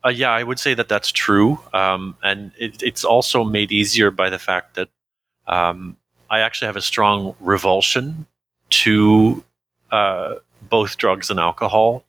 uh, yeah i would say that that's true um, and it, it's also made easier by the fact that um, i actually have a strong revulsion to uh, both drugs and alcohol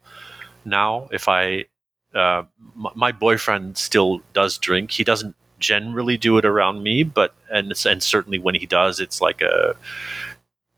now. If I, uh, m- my boyfriend still does drink. He doesn't generally do it around me, but and and certainly when he does, it's like a,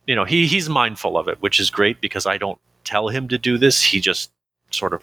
you know, he he's mindful of it, which is great because I don't tell him to do this. He just sort of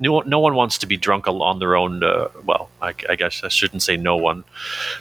no, no one wants to be drunk on their own. Uh, well, I, I, guess I shouldn't say no one,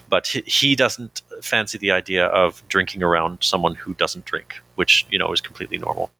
but he, he, doesn't fancy the idea of drinking around someone who doesn't drink, which you know is completely normal.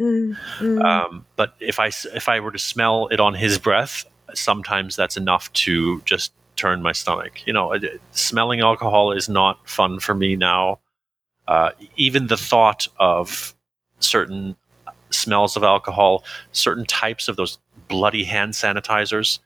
Mm, mm. Um, but if I if I were to smell it on his breath, sometimes that's enough to just turn my stomach. You know, smelling alcohol is not fun for me now. Uh, even the thought of certain smells of alcohol, certain types of those bloody hand sanitizers.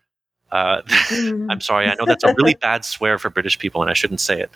Uh, mm. I'm sorry, I know that's a really bad swear for British people, and I shouldn't say it.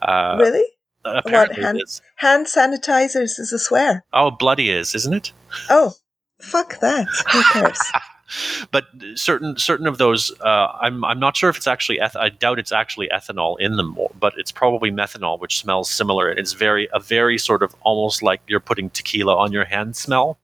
Uh, really? Apparently hand, hand sanitizers is a swear. Oh, bloody is, isn't it? Oh, fuck that. Who cares? but certain certain of those, uh, I'm I'm not sure if it's actually eth- I doubt it's actually ethanol in them, but it's probably methanol, which smells similar. It's very a very sort of almost like you're putting tequila on your hand smell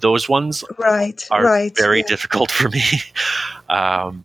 those ones right, are right, very yeah. difficult for me. Um,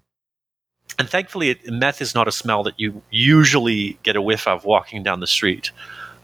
and thankfully, it, meth is not a smell that you usually get a whiff of walking down the street.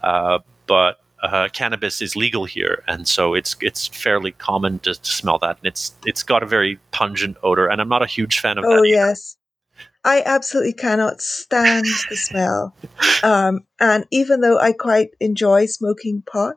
Uh, but uh, cannabis is legal here, and so it's it's fairly common to, to, smell that, and it's it's got a very pungent odor. And I'm not a huge fan of oh, that. Oh yes, I absolutely cannot stand the smell. Um, and even though I quite enjoy smoking pot,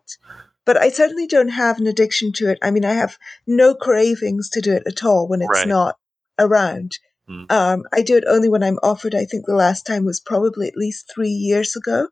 but I certainly don't have an addiction to it. I mean, I have no cravings to do it at all when it's right. not around. Mm. Um, I do it only when I'm offered. I think the last time was probably at least three years ago.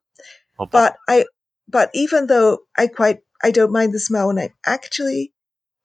Oh, but I, but even though I quite, I don't mind the smell when I'm actually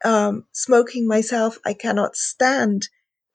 um, smoking myself, I cannot stand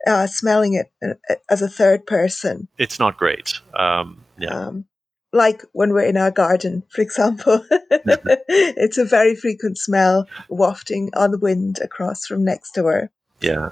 uh, smelling it uh, as a third person. It's not great. Um, yeah. Um, like when we're in our garden, for example, it's a very frequent smell wafting on the wind across from next door. Yeah.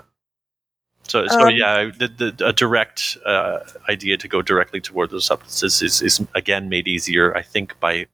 So, so um, yeah, the, the, a direct uh, idea to go directly toward those substances is, is again made easier, I think, by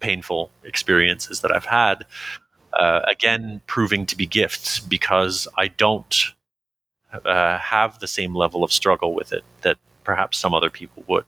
painful experiences that I've had. Uh, again, proving to be gifts because I don't uh, have the same level of struggle with it that perhaps some other people would.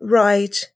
Right.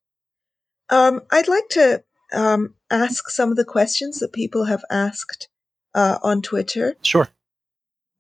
Um, I'd like to um, ask some of the questions that people have asked uh, on Twitter. Sure.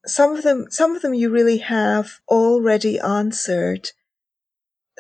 Some of them, some of them, you really have already answered.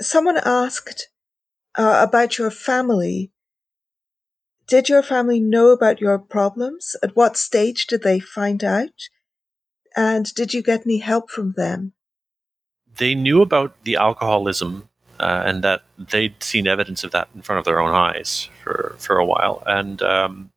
Someone asked uh, about your family. Did your family know about your problems? At what stage did they find out? And did you get any help from them? They knew about the alcoholism uh, and that they'd seen evidence of that in front of their own eyes for, for a while. And um,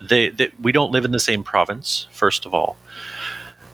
they, they, we don't live in the same province, first of all,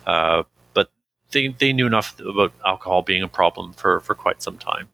uh, but they, they knew enough about alcohol being a problem for, for quite some time.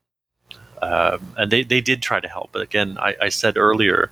Um, and they, they did try to help. But again, I, I said earlier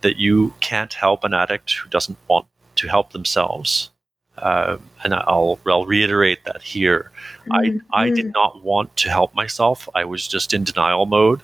that you can't help an addict who doesn't want to help themselves. Uh, and I'll, I'll reiterate that here. Mm-hmm. I, I did not want to help myself. I was just in denial mode.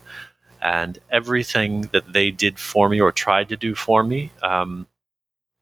And everything that they did for me or tried to do for me um,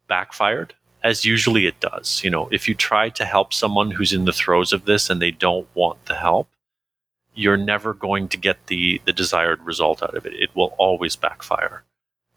backfired, as usually it does. You know, if you try to help someone who's in the throes of this and they don't want the help, you're never going to get the, the desired result out of it. It will always backfire.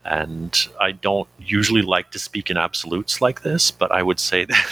And I don't usually like to speak in absolutes like this, but I would say that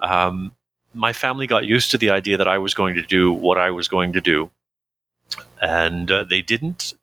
um, my family got used to the idea that I was going to do what I was going to do. And uh, they didn't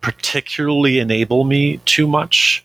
particularly enable me too much.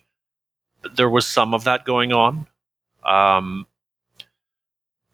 There was some of that going on. Um,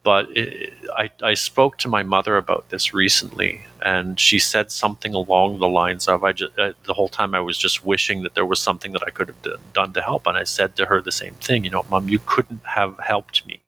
but it, I, I spoke to my mother about this recently, and she said something along the lines of, "I just uh, the whole time I was just wishing that there was something that I could have d- done to help." And I said to her the same thing, you know, Mom, you couldn't have helped me.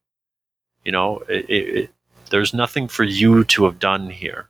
You know, it, it, there's nothing for you to have done here.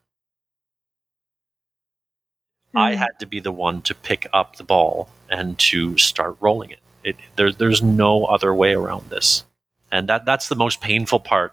Mm. I hmm. had to be the one to pick up the ball and to start rolling it. it there, there's no other way around this and that that's the most painful part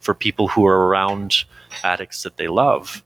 for people who are around addicts that they love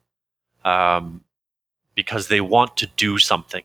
um, because they want to do something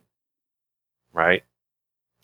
right?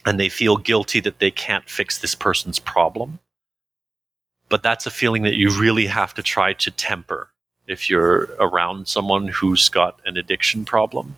And they feel guilty that they can't fix this person's problem. But that's a feeling that you really have to try to temper if you're around someone who's got an addiction problem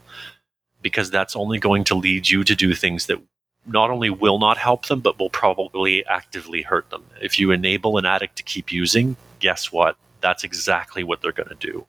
because that's only going to lead you to do things that not only will not help them, but will probably actively hurt them. If you enable an addict to keep using, guess what? That's exactly what they're going to do.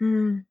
Mm.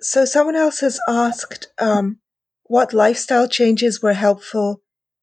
So, someone else has asked um, what lifestyle changes were helpful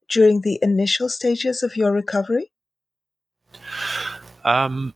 during the initial stages of your recovery? Um,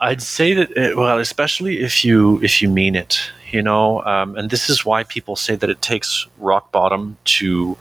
I'd say that, it, well, especially if you if you mean it, you know, um, and this is why people say that it takes rock bottom to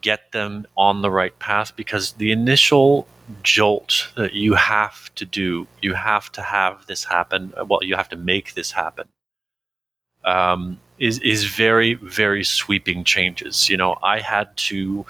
get them on the right path because the initial jolt that you have to do, you have to have this happen. Well, you have to make this happen. Um, is is very very sweeping changes. You know, I had to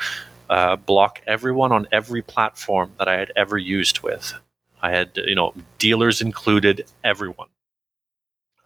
uh, block everyone on every platform that I had ever used with. I had you know dealers included, everyone.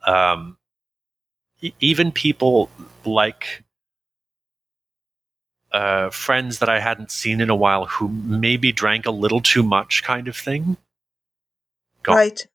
Um, e- even people like uh, friends that I hadn't seen in a while who maybe drank a little too much, kind of thing. Gone. Right.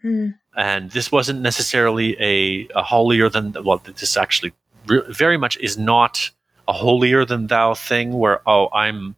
Hmm. And this wasn't necessarily a, a holier than well. This actually re- very much is not a holier than thou thing where oh I'm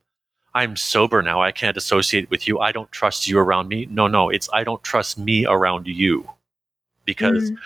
I'm sober now. I can't associate with you. I don't trust you around me. No, no, it's I don't trust me around you because. Mm.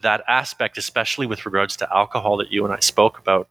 That aspect, especially with regards to alcohol that you and I spoke about,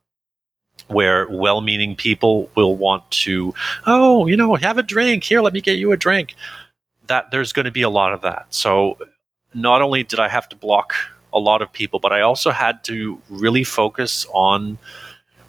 where well-meaning people will want to, oh, you know, have a drink here. Let me get you a drink. That there's going to be a lot of that. So not only did I have to block a lot of people, but I also had to really focus on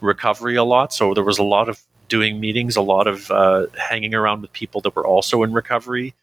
recovery a lot. So there was a lot of doing meetings, a lot of uh, hanging around with people that were also in recovery,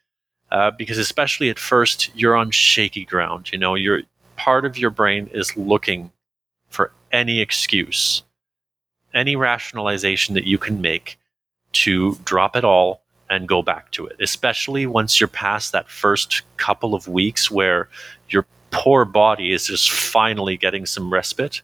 uh, because especially at first you're on shaky ground. You know, you're part of your brain is looking for any excuse, any rationalization that you can make to drop it all and go back to it, especially once you're past that first couple of weeks where your poor body is just finally getting some respite.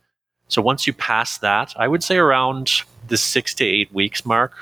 So once you pass that, I would say around the six to eight weeks mark,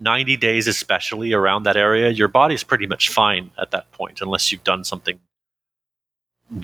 90 days especially around that area, your body's pretty much fine at that point, unless you've done something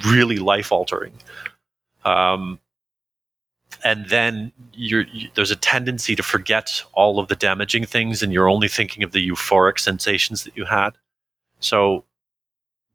really life altering. Um, and then you, there's a tendency to forget all of the damaging things and you're only thinking of the euphoric sensations that you had. So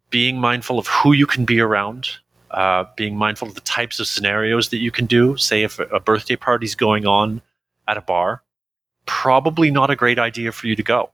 being mindful of who you can be around, uh, being mindful of the types of scenarios that you can do. Say, if a birthday party is going on at a bar, probably not a great idea for you to go.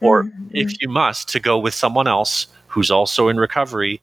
Or mm-hmm. if you must, to go with someone else who's also in recovery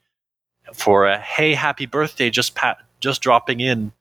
for a hey, happy birthday, just pat, just dropping in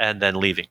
and then leaving.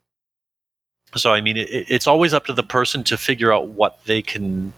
So, I mean, it, it's always up to the person to figure out what they can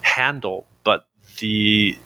handle, but the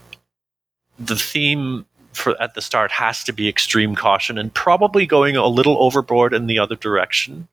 the theme for at the start has to be extreme caution and probably going a little overboard in the other direction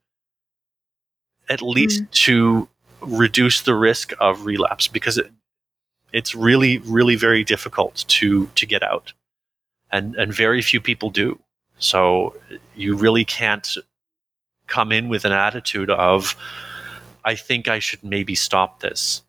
at least mm. to reduce the risk of relapse because it, it's really really very difficult to to get out and and very few people do so you really can't come in with an attitude of i think i should maybe stop this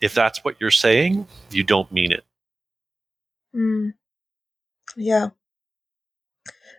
if that's what you're saying you don't mean it Mm. Yeah.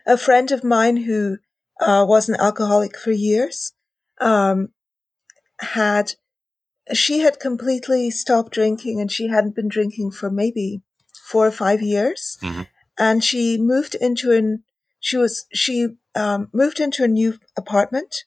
A friend of mine who uh, was an alcoholic for years um, had she had completely stopped drinking and she hadn't been drinking for maybe four or five years mm-hmm. and she moved into an she was she um, moved into a new apartment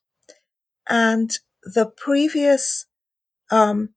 and the previous um,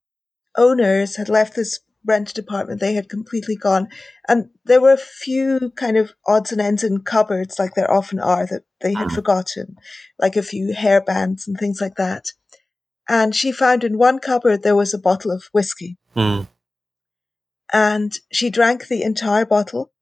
owners had left this rented apartment, they had completely gone. And there were a few kind of odds and ends in cupboards, like there often are, that they had mm. forgotten, like a few hair bands and things like that. And she found in one cupboard there was a bottle of whiskey. Mm. And she drank the entire bottle.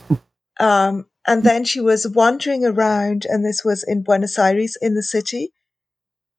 um, and then she was wandering around, and this was in Buenos Aires in the city.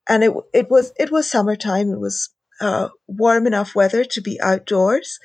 And it it was it was summertime. It was uh, warm enough weather to be outdoors.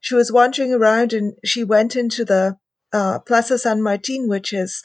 She was wandering around and she went into the uh, Plaza San Martin, which is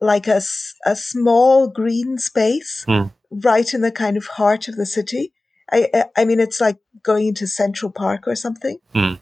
like a, a small green space hmm. right in the kind of heart of the city. I, I mean, it's like going into Central Park or something. Hmm.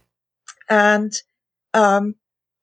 And um,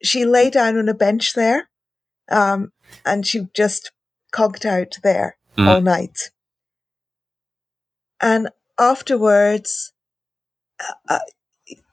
she lay down on a bench there um, and she just conked out there hmm. all night. And afterwards, uh, uh,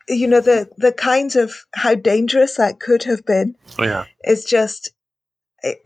you know, the, the kinds of how dangerous that could have been oh, yeah. is just,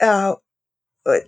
uh,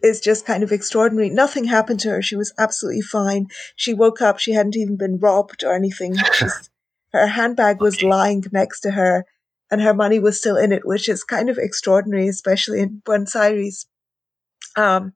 is just kind of extraordinary. Nothing happened to her. She was absolutely fine. She woke up. She hadn't even been robbed or anything. her handbag was lying next to her and her money was still in it, which is kind of extraordinary, especially in Buenos Aires. Um,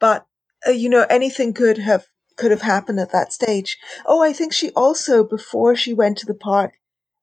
but, uh, you know, anything could have could have happened at that stage. Oh, I think she also, before she went to the park,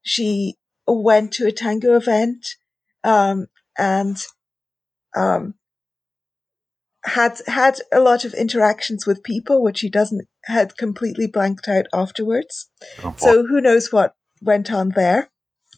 she went to a tango event um, and um, had had a lot of interactions with people, which she doesn't had completely blanked out afterwards. Oh, so who knows what went on there?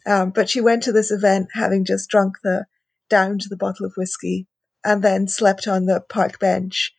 Um, but she went to this event having just drunk the down to the bottle of whiskey and then slept on the park bench.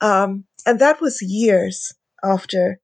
Um, and that was years after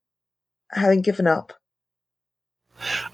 having given up.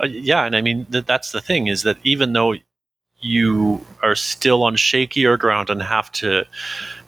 Uh, yeah, and I mean th- that's the thing is that even though you are still on shakier ground and have to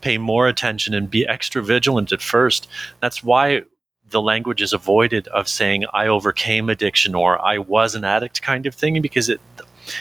pay more attention and be extra vigilant at first, that's why the language is avoided of saying I overcame addiction or I was an addict kind of thing because it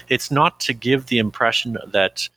it's not to give the impression that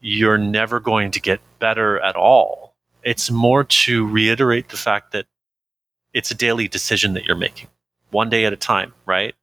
you're never going to get better at all it's more to reiterate the fact that it's a daily decision that you're making, one day at a time, right?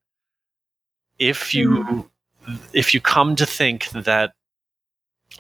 If you mm-hmm. if you come to think that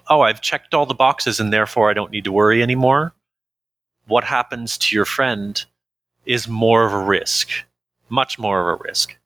oh, I've checked all the boxes and therefore I don't need to worry anymore, what happens to your friend is more of a risk, much more of a risk.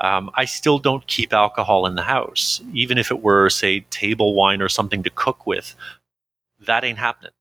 Um, I still don't keep alcohol in the house, even if it were, say, table wine or something to cook with. That ain't happening.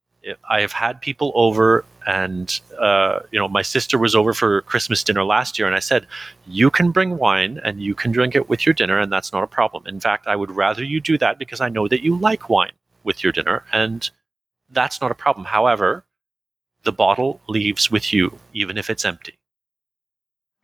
I have had people over, and uh, you know, my sister was over for Christmas dinner last year, and I said, "You can bring wine and you can drink it with your dinner, and that's not a problem. In fact, I would rather you do that because I know that you like wine with your dinner, and that's not a problem. However, the bottle leaves with you, even if it's empty.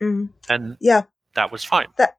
Mm. And yeah, that was fine. That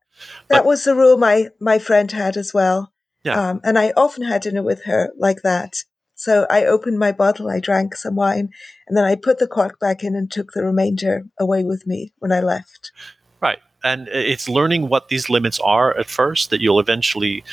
that but, was the rule my my friend had as well. Yeah. Um, and I often had dinner with her like that. So I opened my bottle, I drank some wine, and then I put the cork back in and took the remainder away with me when I left. Right. And it's learning what these limits are at first that you'll eventually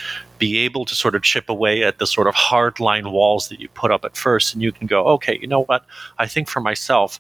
be able to sort of chip away at the sort of hard line walls that you put up at first. And you can go, okay, you know what? I think for myself,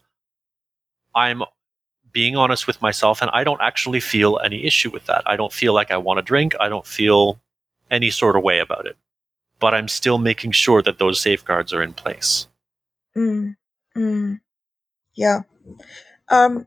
I'm being honest with myself and I don't actually feel any issue with that. I don't feel like I want to drink. I don't feel any sort of way about it. But I'm still making sure that those safeguards are in place. Mm, mm, yeah. Um,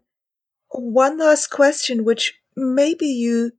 one last question, which maybe you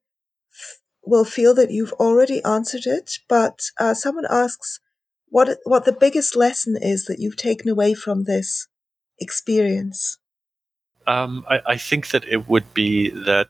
will feel that you've already answered it, but uh, someone asks what what the biggest lesson is that you've taken away from this experience. Um, I, I think that it would be that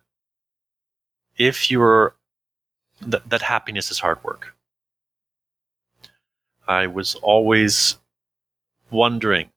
if you're that, that happiness is hard work. I was always wondering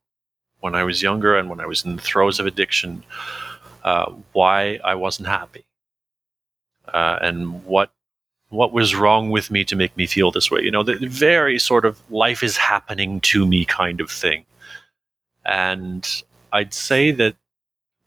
when I was younger and when I was in the throes of addiction uh, why I wasn't happy uh, and what what was wrong with me to make me feel this way. You know, the very sort of life is happening to me kind of thing. And I'd say that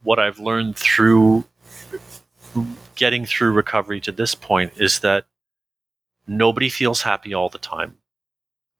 what I've learned through getting through recovery to this point is that nobody feels happy all the time.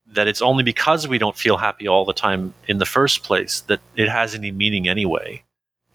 That it's only because we don't feel happy all the time in the first place that it has any meaning anyway.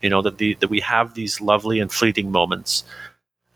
You know, that the that we have these lovely and fleeting moments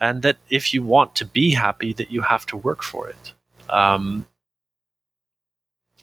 and that if you want to be happy, that you have to work for it. Um,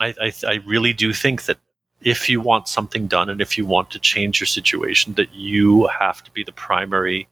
I, I, I really do think that if you want something done and if you want to change your situation, that you have to be the primary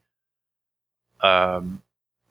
um,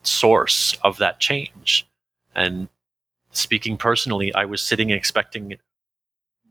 source of that change. And speaking personally, I was sitting expecting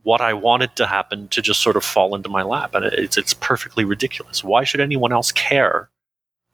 what I wanted to happen to just sort of fall into my lap, and it's it's perfectly ridiculous. Why should anyone else care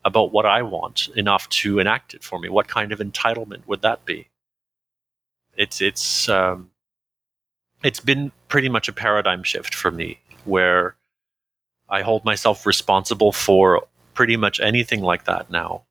about what I want enough to enact it for me. What kind of entitlement would that be? It's it's um, it's been pretty much a paradigm shift for me where I hold myself responsible for pretty much anything like that now.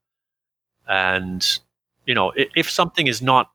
And you know, if, if something is not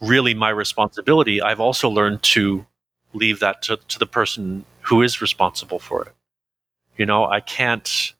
really my responsibility, I've also learned to leave that to, to the person who is responsible for it. You know, I can't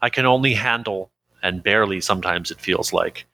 I can only handle, and barely sometimes it feels like,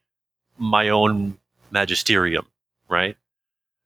my own magisterium, right?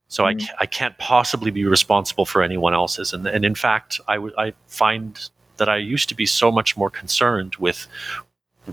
So mm. I, mm-hmm. I can't possibly be responsible for anyone else's. And, and in fact, I, w- I find that I used to be so much more concerned with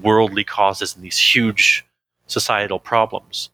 worldly causes and these huge societal problems.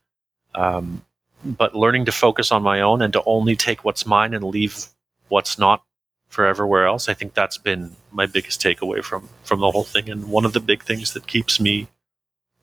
Um, but learning to focus on my own and to only take what's mine and leave what's not for everywhere else. I think that's been my biggest takeaway from from the whole thing, and one of the big things that keeps me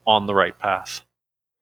on the right path.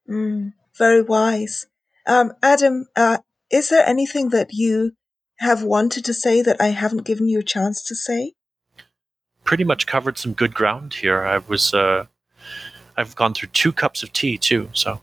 Mm, very wise, um, Adam. Uh, is there anything that you have wanted to say that I haven't given you a chance to say? Pretty much covered some good ground here. I was, uh, I've gone through two cups of tea too, so.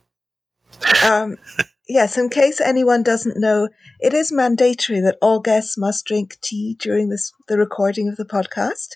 um, Yes, in case anyone doesn't know, it is mandatory that all guests must drink tea during this the recording of the podcast.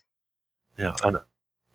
Yeah, and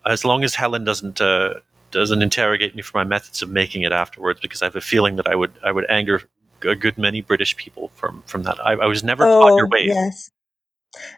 as long as Helen doesn't uh, doesn't interrogate me for my methods of making it afterwards, because I have a feeling that I would I would anger a good many British people from from that. I, I was never oh, taught your way. Yes,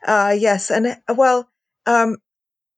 uh, yes, and uh, well, um,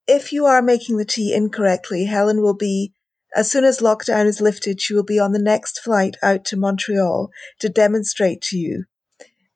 if you are making the tea incorrectly, Helen will be as soon as lockdown is lifted, she will be on the next flight out to Montreal to demonstrate to you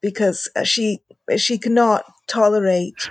because she she cannot tolerate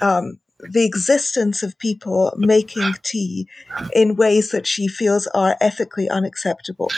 um, the existence of people making tea in ways that she feels are ethically unacceptable.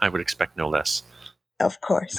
I would expect no less. Of course.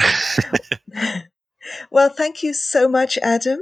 well, thank you so much, Adam.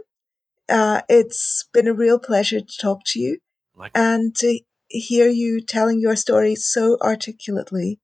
Uh, it's been a real pleasure to talk to you. Likewise. And uh, hear you telling your story so articulately.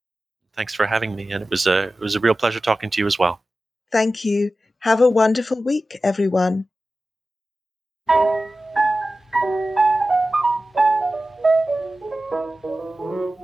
Thanks for having me, and it was a it was a real pleasure talking to you as well. Thank you. Have a wonderful week, everyone.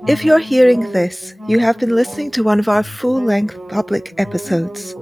If you're hearing this, you have been listening to one of our full length public episodes.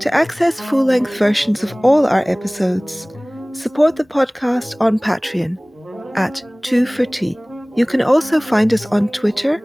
To access full length versions of all our episodes, support the podcast on Patreon at 2 for Tea. You can also find us on Twitter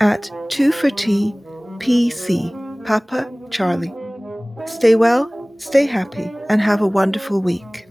at 2 for Tea PC, Papa Charlie. Stay well, stay happy, and have a wonderful week.